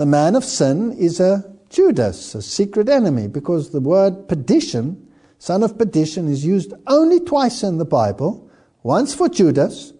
The man of sin is a Judas, a secret enemy, because the word perdition, son of perdition, is used only twice in the Bible once for Judas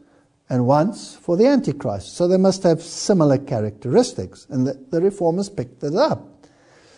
and once for the Antichrist. So they must have similar characteristics, and the, the reformers picked it up.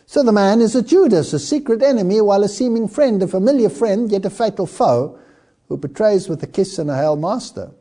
So the man is a Judas, a secret enemy, while a seeming friend, a familiar friend, yet a fatal foe, who betrays with a kiss and a hail master.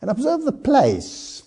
And observe the place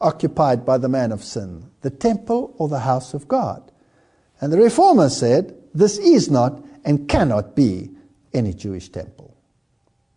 occupied by the man of sin, the temple or the house of God. And the reformer said, This is not and cannot be any Jewish temple.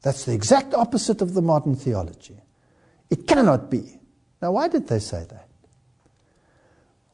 That's the exact opposite of the modern theology. It cannot be. Now, why did they say that?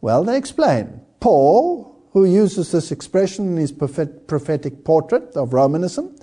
Well, they explain. Paul, who uses this expression in his prophetic portrait of Romanism,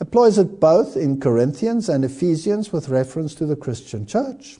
employs it both in Corinthians and Ephesians with reference to the Christian church.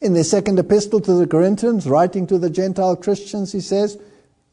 In the second epistle to the Corinthians, writing to the Gentile Christians, he says,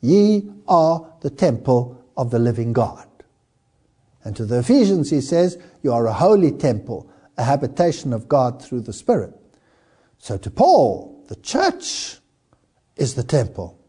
Ye are the temple of the living God. And to the Ephesians, he says, You are a holy temple, a habitation of God through the Spirit. So to Paul, the church is the temple.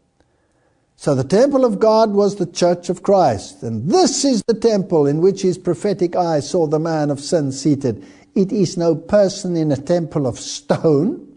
So the temple of God was the church of Christ. And this is the temple in which his prophetic eye saw the man of sin seated. It is no person in a temple of stone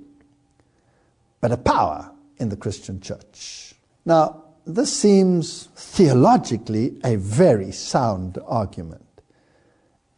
but a power in the Christian church. Now, this seems theologically a very sound argument.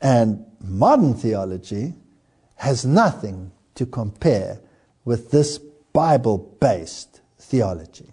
And modern theology has nothing to compare with this Bible based theology.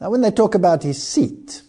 Now, when they talk about his seat,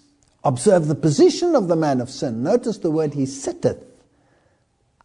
observe the position of the man of sin. Notice the word he sitteth.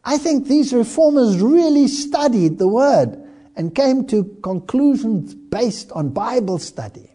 I think these reformers really studied the word and came to conclusions based on Bible study.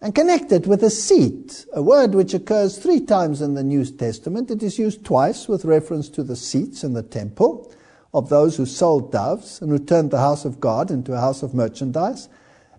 And connected with a seat, a word which occurs three times in the New Testament. It is used twice with reference to the seats in the temple of those who sold doves and who turned the house of God into a house of merchandise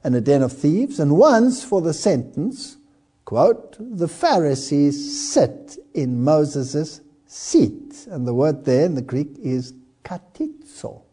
and a den of thieves, and once for the sentence, quote, the Pharisees sit in Moses' seat. And the word there in the Greek is katizo.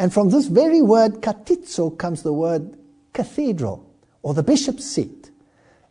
And from this very word katizo comes the word cathedral or the bishop's seat.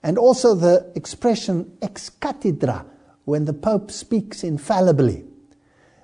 And also the expression ex cathedra when the Pope speaks infallibly.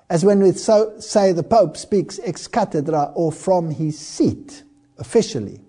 As when we so say the Pope speaks ex cathedra or from his seat officially.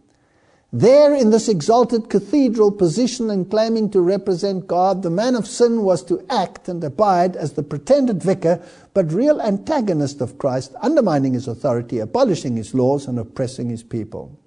There, in this exalted cathedral position and claiming to represent God, the man of sin was to act and abide as the pretended vicar, but real antagonist of Christ, undermining his authority, abolishing his laws, and oppressing his people.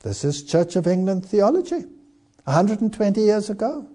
This is Church of England theology, 120 years ago.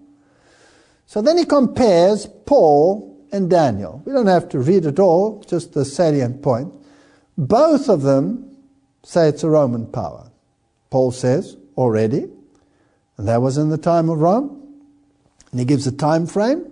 So then he compares Paul and Daniel. We don't have to read it all, just the salient point. Both of them say it's a Roman power. Paul says already, and that was in the time of Rome. And he gives a time frame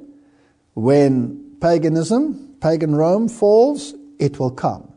when paganism, pagan Rome falls, it will come.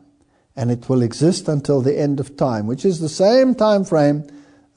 And it will exist until the end of time, which is the same time frame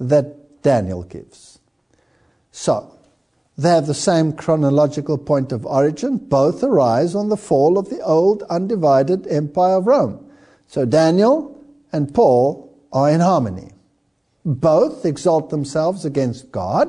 that Daniel gives. So, they have the same chronological point of origin. Both arise on the fall of the old undivided empire of Rome. So Daniel and Paul are in harmony. Both exalt themselves against God.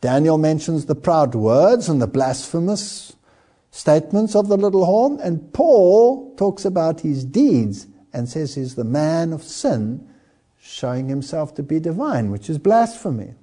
Daniel mentions the proud words and the blasphemous statements of the little horn, and Paul talks about his deeds and says he's the man of sin, showing himself to be divine, which is blasphemy.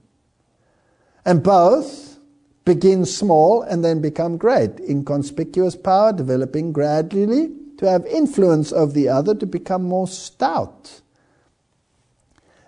And both begin small and then become great. Inconspicuous power developing gradually to have influence over the other to become more stout.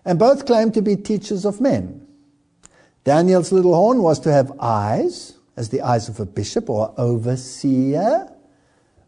And both claim to be teachers of men. Daniel's little horn was to have eyes, as the eyes of a bishop or overseer.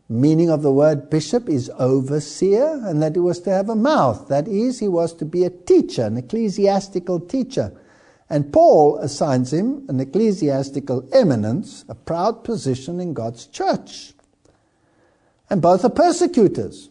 Meaning of the word bishop is overseer, and that he was to have a mouth. That is, he was to be a teacher, an ecclesiastical teacher. And Paul assigns him an ecclesiastical eminence, a proud position in God's church. And both are persecutors.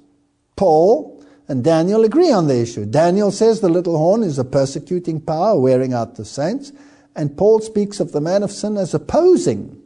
Paul and Daniel agree on the issue. Daniel says the little horn is a persecuting power wearing out the saints, and Paul speaks of the man of sin as opposing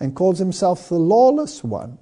and calls himself the lawless one.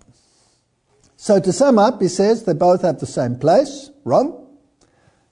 So to sum up, he says they both have the same place, Rome,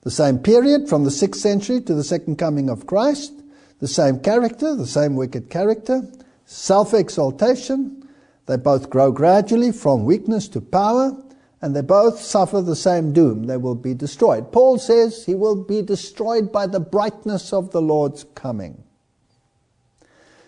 the same period from the 6th century to the second coming of Christ, the same character, the same wicked character, self exaltation. They both grow gradually from weakness to power, and they both suffer the same doom. They will be destroyed. Paul says he will be destroyed by the brightness of the Lord's coming.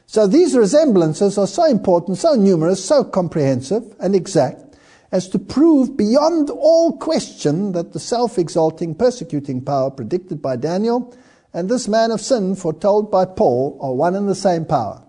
So these resemblances are so important, so numerous, so comprehensive and exact as to prove beyond all question that the self exalting, persecuting power predicted by Daniel and this man of sin foretold by Paul are one and the same power.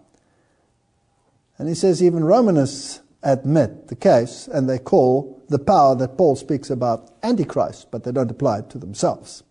And he says even Romanists admit the case and they call the power that Paul speaks about Antichrist, but they don't apply it to themselves.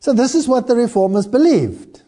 So this is what the reformers believed.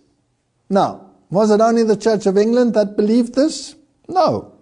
Now, was it only the Church of England that believed this? No.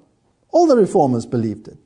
All the reformers believed it.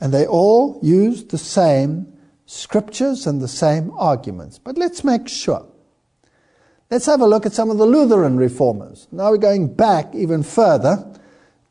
And they all used the same scriptures and the same arguments. But let's make sure. Let's have a look at some of the Lutheran reformers. Now we're going back even further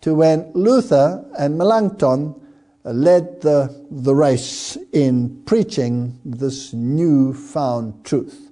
to when Luther and Melanchthon led the, the race in preaching this new-found truth.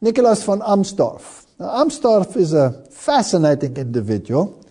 Nicholas von Amsdorf. Now, Amsdorf is a fascinating individual,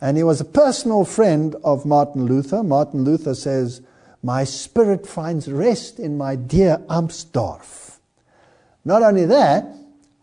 and he was a personal friend of Martin Luther. Martin Luther says, My spirit finds rest in my dear Amsdorf. Not only that,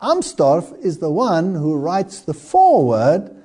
Amsdorf is the one who writes the foreword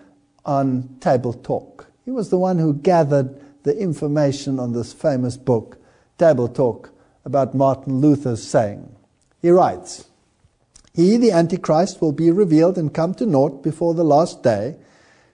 on Table Talk. He was the one who gathered the information on this famous book, Table Talk, about Martin Luther's saying. He writes, He, the Antichrist, will be revealed and come to naught before the last day,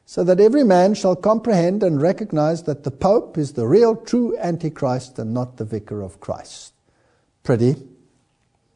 so that every man shall comprehend and recognize that the Pope is the real true Antichrist and not the vicar of Christ. Pretty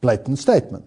blatant statement.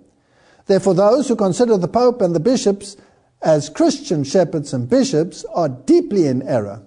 Therefore, those who consider the Pope and the bishops as Christian shepherds and bishops are deeply in error.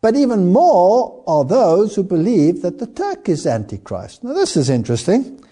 But even more are those who believe that the Turk is Antichrist. Now, this is interesting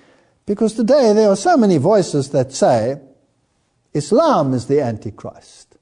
because today there are so many voices that say Islam is the Antichrist.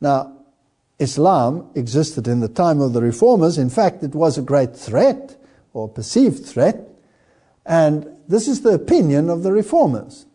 Now, Islam existed in the time of the reformers. In fact, it was a great threat or perceived threat. And this is the opinion of the reformers.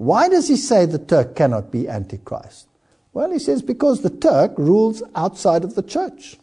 Why does he say the Turk cannot be Antichrist? Well, he says because the Turk rules outside of the church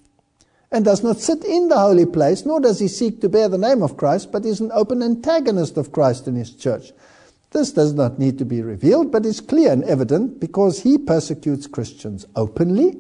and does not sit in the holy place, nor does he seek to bear the name of Christ, but is an open antagonist of Christ in his church. This does not need to be revealed, but is clear and evident because he persecutes Christians openly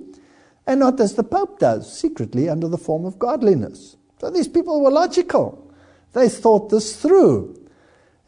and not as the Pope does, secretly under the form of godliness. So these people were logical. They thought this through.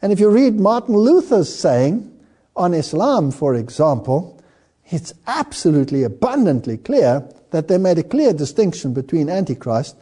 And if you read Martin Luther's saying on Islam, for example, it's absolutely abundantly clear that they made a clear distinction between Antichrist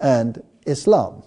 and Islam.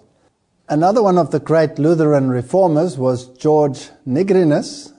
Another one of the great Lutheran reformers was George Nigrinus,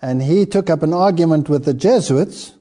and he took up an argument with the Jesuits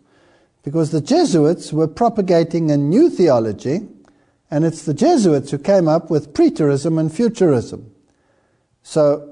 because the Jesuits were propagating a new theology, and it's the Jesuits who came up with preterism and futurism. So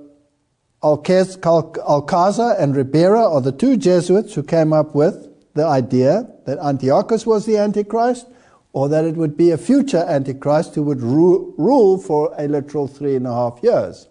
Alcazar and Ribera are the two Jesuits who came up with the idea that Antiochus was the Antichrist or that it would be a future Antichrist who would ru- rule for a literal three and a half years.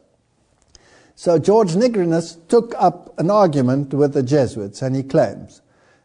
So George Nigrinus took up an argument with the Jesuits and he claims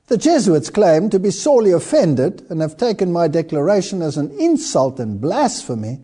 the Jesuits claim to be sorely offended and have taken my declaration as an insult and blasphemy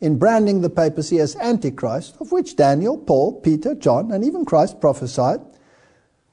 in branding the papacy as Antichrist, of which Daniel, Paul, Peter, John, and even Christ prophesied.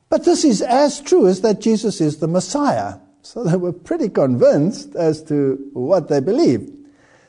But this is as true as that Jesus is the Messiah. So they were pretty convinced as to what they believed.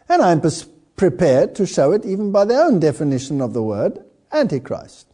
And I'm pers- prepared to show it even by their own definition of the word Antichrist.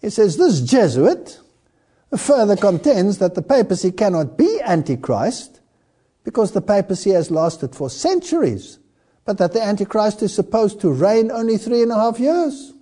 He says this Jesuit further contends that the papacy cannot be Antichrist because the papacy has lasted for centuries, but that the Antichrist is supposed to reign only three and a half years.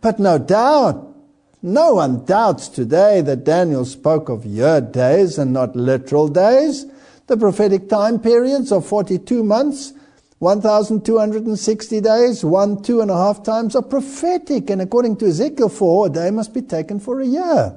But no doubt, no one doubts today that Daniel spoke of year days and not literal days. The prophetic time periods of 42 months 1,260 days, one, two and a half times are prophetic. And according to Ezekiel 4, a day must be taken for a year.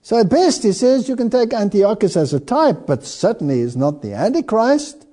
So at best, he says you can take Antiochus as a type, but certainly is not the Antichrist.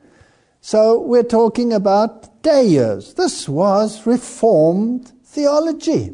So we're talking about years. This was Reformed theology.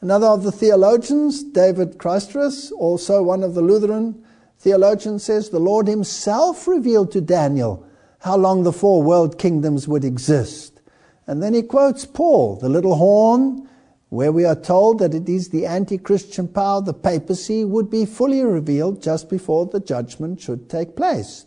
Another of the theologians, David Chytraeus, also one of the Lutheran theologians, says the Lord himself revealed to Daniel how long the four world kingdoms would exist. And then he quotes Paul, the little horn, where we are told that it is the anti Christian power, the papacy, would be fully revealed just before the judgment should take place.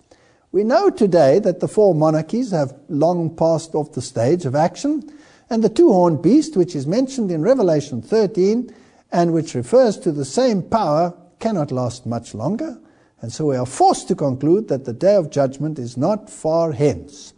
We know today that the four monarchies have long passed off the stage of action, and the two horned beast, which is mentioned in Revelation 13 and which refers to the same power, cannot last much longer. And so we are forced to conclude that the day of judgment is not far hence.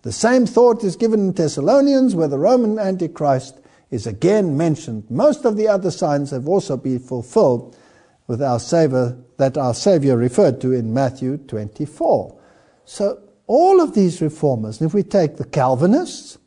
The same thought is given in Thessalonians, where the Roman Antichrist is again mentioned. Most of the other signs have also been fulfilled with our Savior, that our Savior referred to in Matthew 24. So all of these reformers, and if we take the Calvinists,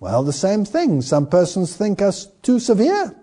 well, the same thing. Some persons think us too severe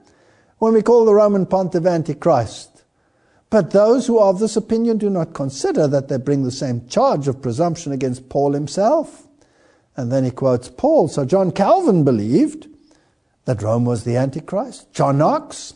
when we call the Roman Pontiff Antichrist. But those who are of this opinion do not consider that they bring the same charge of presumption against Paul himself. And then he quotes Paul. So John Calvin believed that Rome was the Antichrist. John Knox,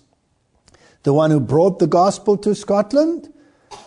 the one who brought the gospel to Scotland,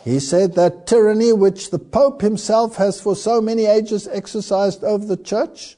he said that tyranny which the Pope himself has for so many ages exercised over the church.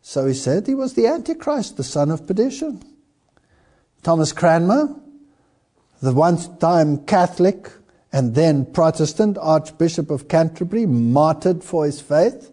So he said he was the Antichrist, the son of perdition. Thomas Cranmer, the once time Catholic and then Protestant Archbishop of Canterbury, martyred for his faith,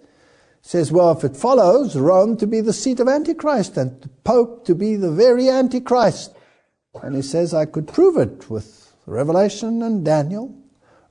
says, well, if it follows Rome to be the seat of Antichrist and the Pope to be the very Antichrist. And he says, I could prove it with Revelation and Daniel.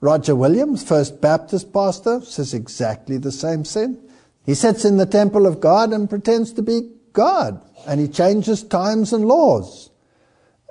Roger Williams, First Baptist pastor, says exactly the same thing. He sits in the temple of God and pretends to be God, and he changes times and laws.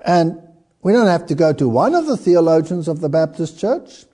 And we don't have to go to one of the theologians of the Baptist Church.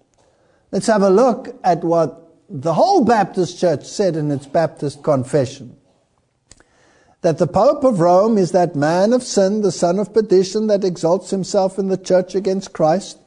Let's have a look at what the whole Baptist Church said in its Baptist confession. That the Pope of Rome is that man of sin, the son of perdition, that exalts himself in the church against Christ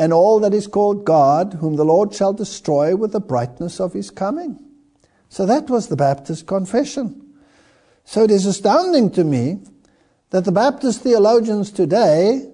and all that is called God, whom the Lord shall destroy with the brightness of his coming. So that was the Baptist confession. So it is astounding to me that the Baptist theologians today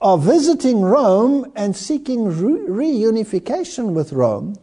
are visiting Rome and seeking reunification with Rome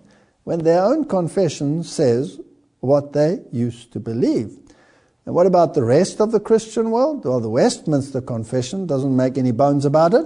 when their own confession says what they used to believe. And what about the rest of the Christian world? Well, the Westminster Confession doesn't make any bones about it.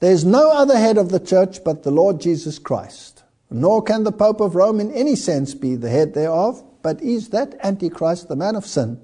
There's no other head of the church but the Lord Jesus Christ, nor can the Pope of Rome in any sense be the head thereof, but is that Antichrist, the man of sin,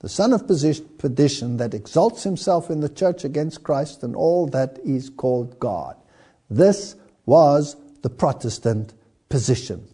the son of perdition that exalts himself in the church against Christ and all that is called God. This was the Protestant position.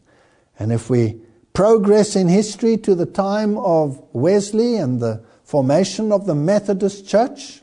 And if we progress in history to the time of Wesley and the formation of the Methodist Church,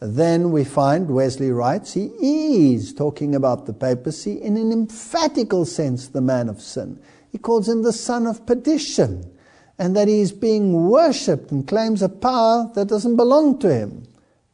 then we find Wesley writes he is talking about the papacy in an emphatical sense, the man of sin. He calls him the son of perdition and that he is being worshipped and claims a power that doesn't belong to him.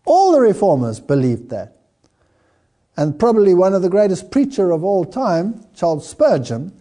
All the reformers believed that. And probably one of the greatest preacher of all time, Charles Spurgeon,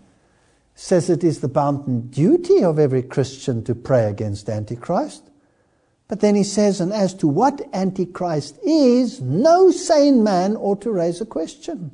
says it is the bounden duty of every Christian to pray against Antichrist. But then he says, and as to what Antichrist is, no sane man ought to raise a question.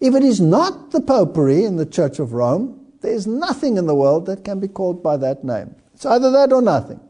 If it is not the popery in the Church of Rome, there is nothing in the world that can be called by that name. It's either that or nothing.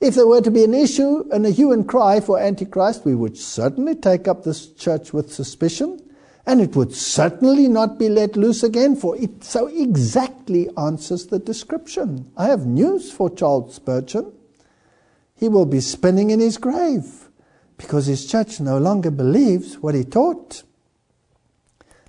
If there were to be an issue and a hue and cry for Antichrist, we would certainly take up this church with suspicion And it would certainly not be let loose again, for it so exactly answers the description. I have news for Charles Spurgeon. He will be spinning in his grave because his church no longer believes what he taught.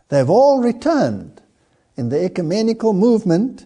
They've all returned in the ecumenical movement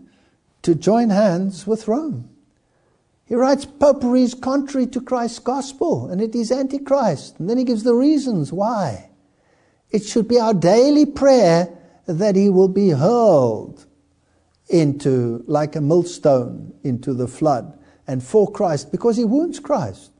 to join hands with Rome. He writes popery is contrary to Christ's gospel and it is antichrist. And then he gives the reasons why. It should be our daily prayer that he will be hurled into, like a millstone, into the flood and for Christ because he wounds Christ.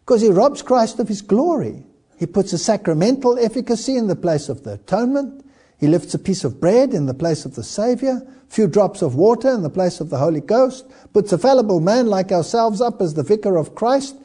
Because he robs Christ of his glory. He puts a sacramental efficacy in the place of the atonement. He lifts a piece of bread in the place of the Savior, a few drops of water in the place of the Holy Ghost, puts a fallible man like ourselves up as the vicar of Christ,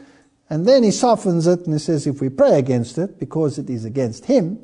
and then he softens it and he says, if we pray against it, because it is against him,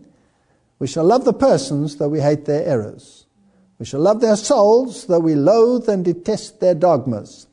we shall love the persons though we hate their errors. We shall love their souls though we loathe and detest their dogmas.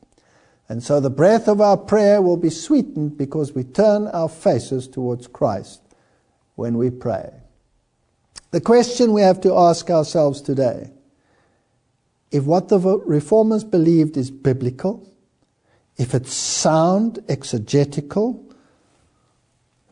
And so the breath of our prayer will be sweetened because we turn our faces towards Christ when we pray. The question we have to ask ourselves today if what the reformers believed is biblical, if it's sound exegetical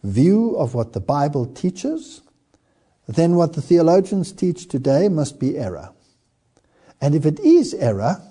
view of what the Bible teaches, then what the theologians teach today must be error. And if it is error,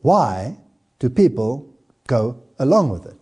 why do people go along with it?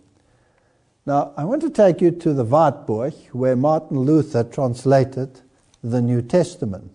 Now, I want to take you to the Wartburg, where Martin Luther translated the New Testament.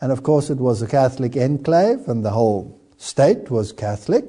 And of course, it was a Catholic enclave, and the whole state was Catholic.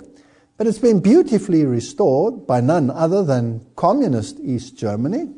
But it's been beautifully restored by none other than communist East Germany.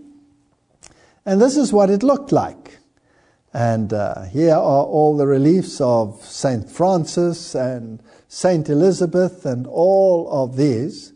And this is what it looked like. And uh, here are all the reliefs of St. Francis and St. Elizabeth and all of these.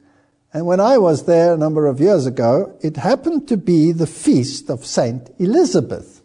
And when I was there a number of years ago, it happened to be the feast of St. Elizabeth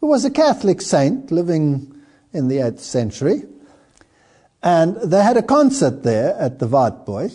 who was a Catholic saint living in the 8th century. And they had a concert there at the Wartburg.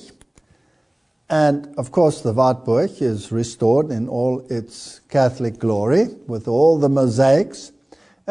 And of course, the Wartburg is restored in all its Catholic glory with all the mosaics.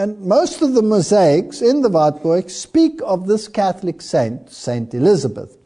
And most of the mosaics in the Wartburg speak of this Catholic saint, Saint Elizabeth.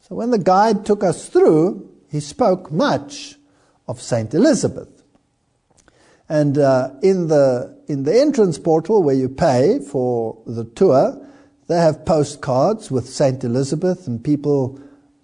So when the guide took us through, he spoke much of Saint Elizabeth. And uh, in the in the entrance portal where you pay for the tour, they have postcards with Saint Elizabeth and people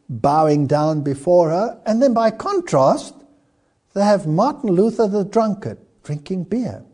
bowing down before her. And then by contrast, they have Martin Luther the drunkard drinking beer.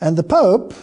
And the Pope,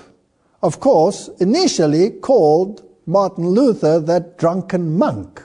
of course, initially called Martin Luther that drunken monk.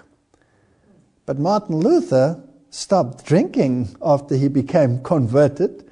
But Martin Luther stopped drinking after he became converted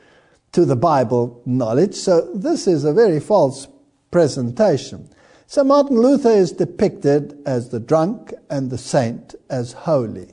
to the Bible knowledge. So this is a very false presentation. So Martin Luther is depicted as the drunk and the saint as holy.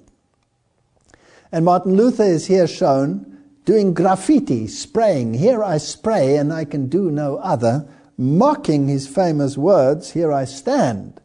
And Martin Luther is here shown doing graffiti, spraying, here I spray and I can do no other, mocking his famous words, here I stand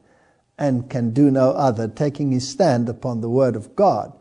and can do no other, taking his stand upon the word of God.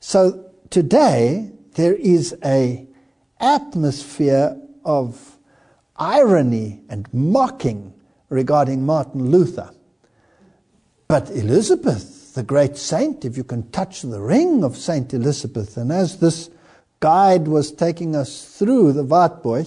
So today there is a atmosphere of irony and mocking regarding Martin Luther. But Elizabeth, the great saint, if you can touch the ring of Saint Elizabeth, and as this guide was taking us through the Wartburg,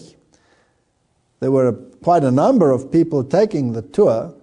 there were quite a number of people taking the tour.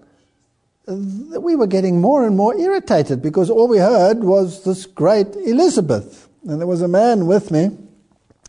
We were getting more and more irritated because all we heard was this great Elizabeth. And there was a man with me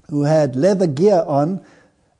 who had leather gear on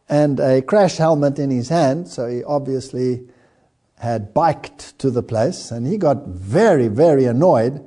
and a crash helmet in his hand, so he obviously had biked to the place, and he got very, very annoyed.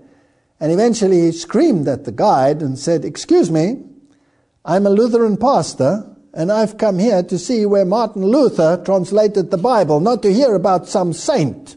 And eventually he screamed at the guide and said, Excuse me, I'm a Lutheran pastor, and I've come here to see where Martin Luther translated the Bible, not to hear about some saint.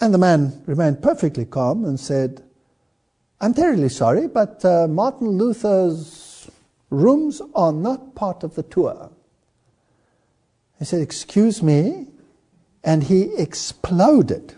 And the man remained perfectly calm and said, I'm terribly sorry, but uh, Martin Luther's Rooms are not part of the tour. He said, Excuse me. And he exploded.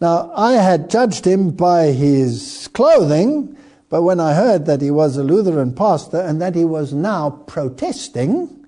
Now, I had judged him by his clothing, but when I heard that he was a Lutheran pastor and that he was now protesting,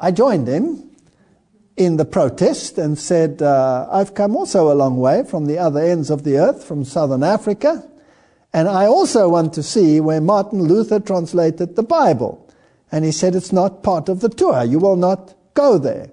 I joined him in the protest and said, uh, I've come also a long way from the other ends of the earth, from southern Africa, and I also want to see where Martin Luther translated the Bible. And he said, It's not part of the tour. You will not go there.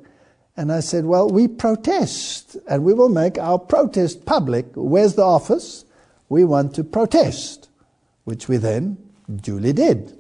And I said, Well, we protest, and we will make our protest public. Where's the office? We want to protest, which we then duly did.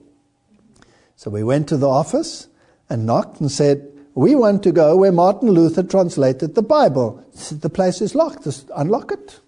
So we went to the office and knocked and said, We want to go where Martin Luther translated the Bible. Said, the place is locked, just unlock it.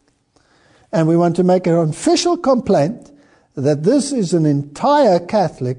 And we want to make an official complaint that this is an entire Catholic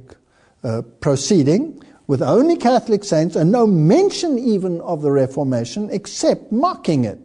uh, proceeding with only Catholic saints and no mention even of the Reformation except mocking it.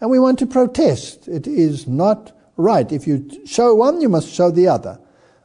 And we want to protest. It is not right. If you show one, you must show the other.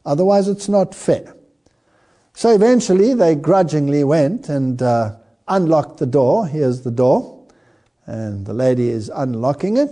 Otherwise, it's not fair. So eventually, they grudgingly went and uh, unlocked the door. Here's the door. And the lady is unlocking it.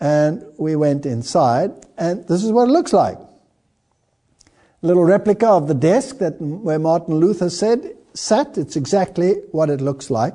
And we went inside, and this is what it looks like. A little replica of the desk that where Martin Luther said sat. It's exactly what it looks like,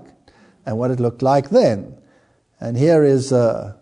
and what it looked like then. And here is a,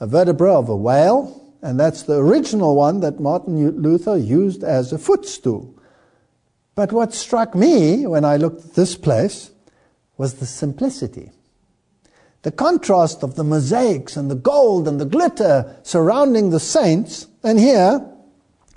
a vertebra of a whale, and that's the original one that Martin Luther used as a footstool. But what struck me when I looked at this place was the simplicity. The contrast of the mosaics and the gold and the glitter surrounding the saints, and here,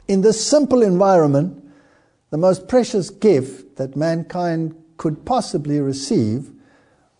in this simple environment, the most precious gift that mankind could possibly receive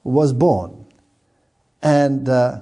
was born. And uh,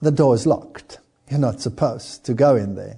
the door is locked. You're not supposed to go in there.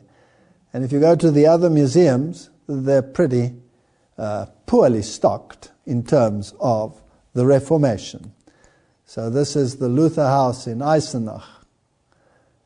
And if you go to the other museums, they're pretty uh, poorly stocked in terms of the Reformation. So this is the Luther House in Eisenach.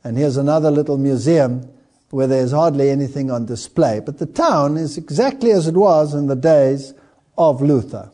And here's another little museum where there's hardly anything on display. But the town is exactly as it was in the days of Luther.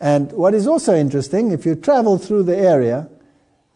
And what is also interesting, if you travel through the area,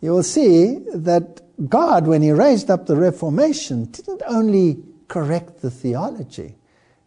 you will see that God, when He raised up the Reformation, didn't only correct the theology,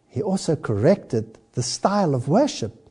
He also corrected the style of worship.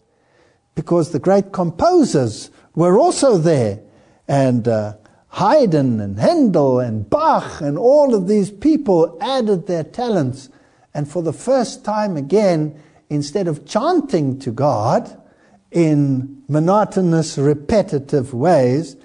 Because the great composers were also there. And uh, Haydn and Handel and Bach and all of these people added their talents. And for the first time again, instead of chanting to God in monotonous, repetitive ways,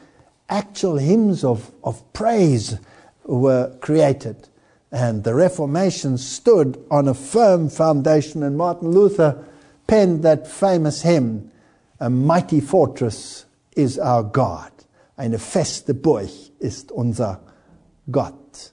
actual hymns of, of praise were created. And the Reformation stood on a firm foundation, and Martin Luther penned that famous hymn, A Mighty Fortress is our God. Eine feste Burg ist unser Gott.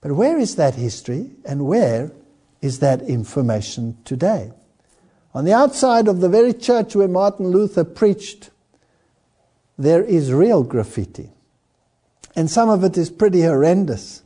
But where is that history and where is that information today? On the outside of the very church where Martin Luther preached, there is real graffiti. And some of it is pretty horrendous.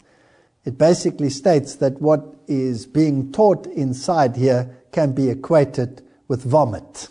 It basically states that what is being taught inside here can be equated with vomit.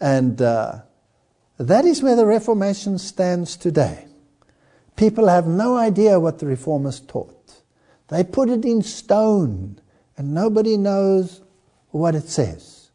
And uh, that is where the Reformation stands today. People have no idea what the Reformers taught. They put it in stone, and nobody knows what it says.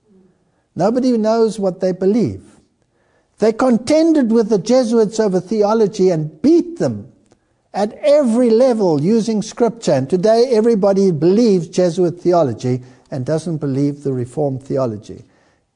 Nobody knows what they believe. They contended with the Jesuits over theology and beat them at every level using scripture. And today everybody believes Jesuit theology and doesn't believe the Reformed theology.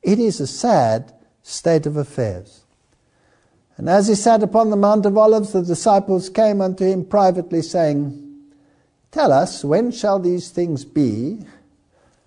It is a sad state of affairs. And as he sat upon the Mount of Olives, the disciples came unto him privately, saying, Tell us, when shall these things be?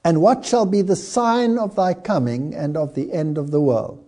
And what shall be the sign of thy coming and of the end of the world?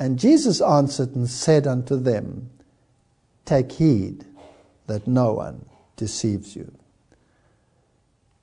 And Jesus answered and said unto them, Take heed that no one deceives you.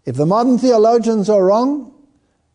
If the modern theologians are wrong,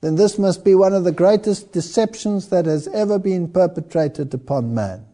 then this must be one of the greatest deceptions that has ever been perpetrated upon man.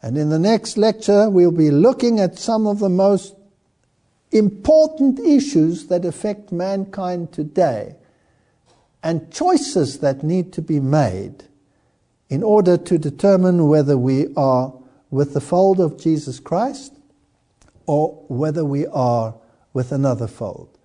And in the next lecture, we'll be looking at some of the most important issues that affect mankind today and choices that need to be made in order to determine whether we are with the fold of Jesus Christ or whether we are with another fold.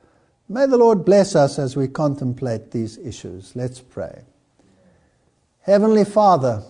May the Lord bless us as we contemplate these issues. Let's pray. Heavenly Father,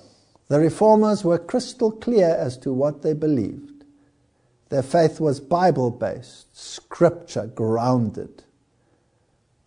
the reformers were crystal clear as to what they believed. Their faith was Bible based, scripture grounded.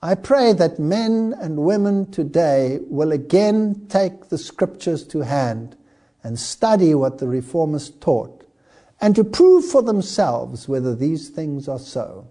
I pray that men and women today will again take the scriptures to hand and study what the reformers taught and to prove for themselves whether these things are so.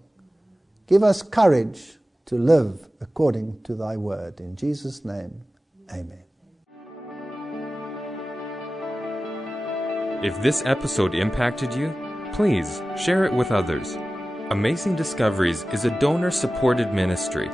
Give us courage to live according to thy word. In Jesus' name, amen. If this episode impacted you, please share it with others. Amazing Discoveries is a donor supported ministry.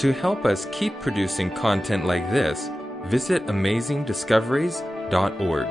To help us keep producing content like this, visit amazingdiscoveries.org.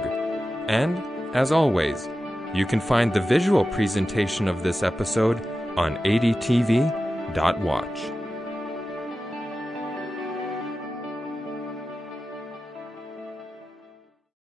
And, as always, you can find the visual presentation of this episode on adtv.watch.